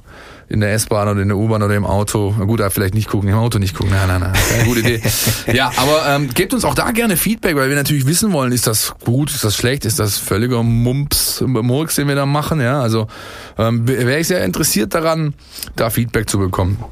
in der S-Bahn oder in der U-Bahn oder im Auto. Na gut, vielleicht nicht gucken, im Auto nicht gucken. Nein, nein, nein. Keine gute Idee. ja, aber ähm, gebt uns auch da gerne Feedback, weil wir natürlich wissen wollen, ist das gut, ist das schlecht, ist das völliger Mumps, Murks, den wir da machen. Ja, also ähm, wäre ich sehr interessiert daran, da Feedback zu bekommen.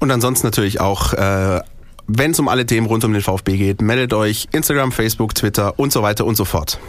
Und ansonsten natürlich auch äh, wenn es um alle Themen rund um den VfB geht, meldet euch Instagram, Facebook, Twitter und so weiter und so fort.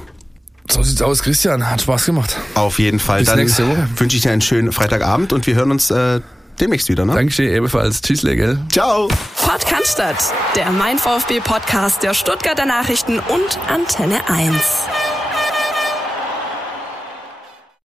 So sieht's aus, Christian. Hat Spaß gemacht. Auf jeden Fall. Bis Dann nächste Woche. wünsche ich dir einen schönen Freitagabend und wir hören uns äh, demnächst wieder. Ne? Dankeschön, ebenfalls. Tschüssle, gell? Ciao. Fahrt Cannstatt, der Mein VfB Podcast der Stuttgarter Nachrichten und Antenne 1.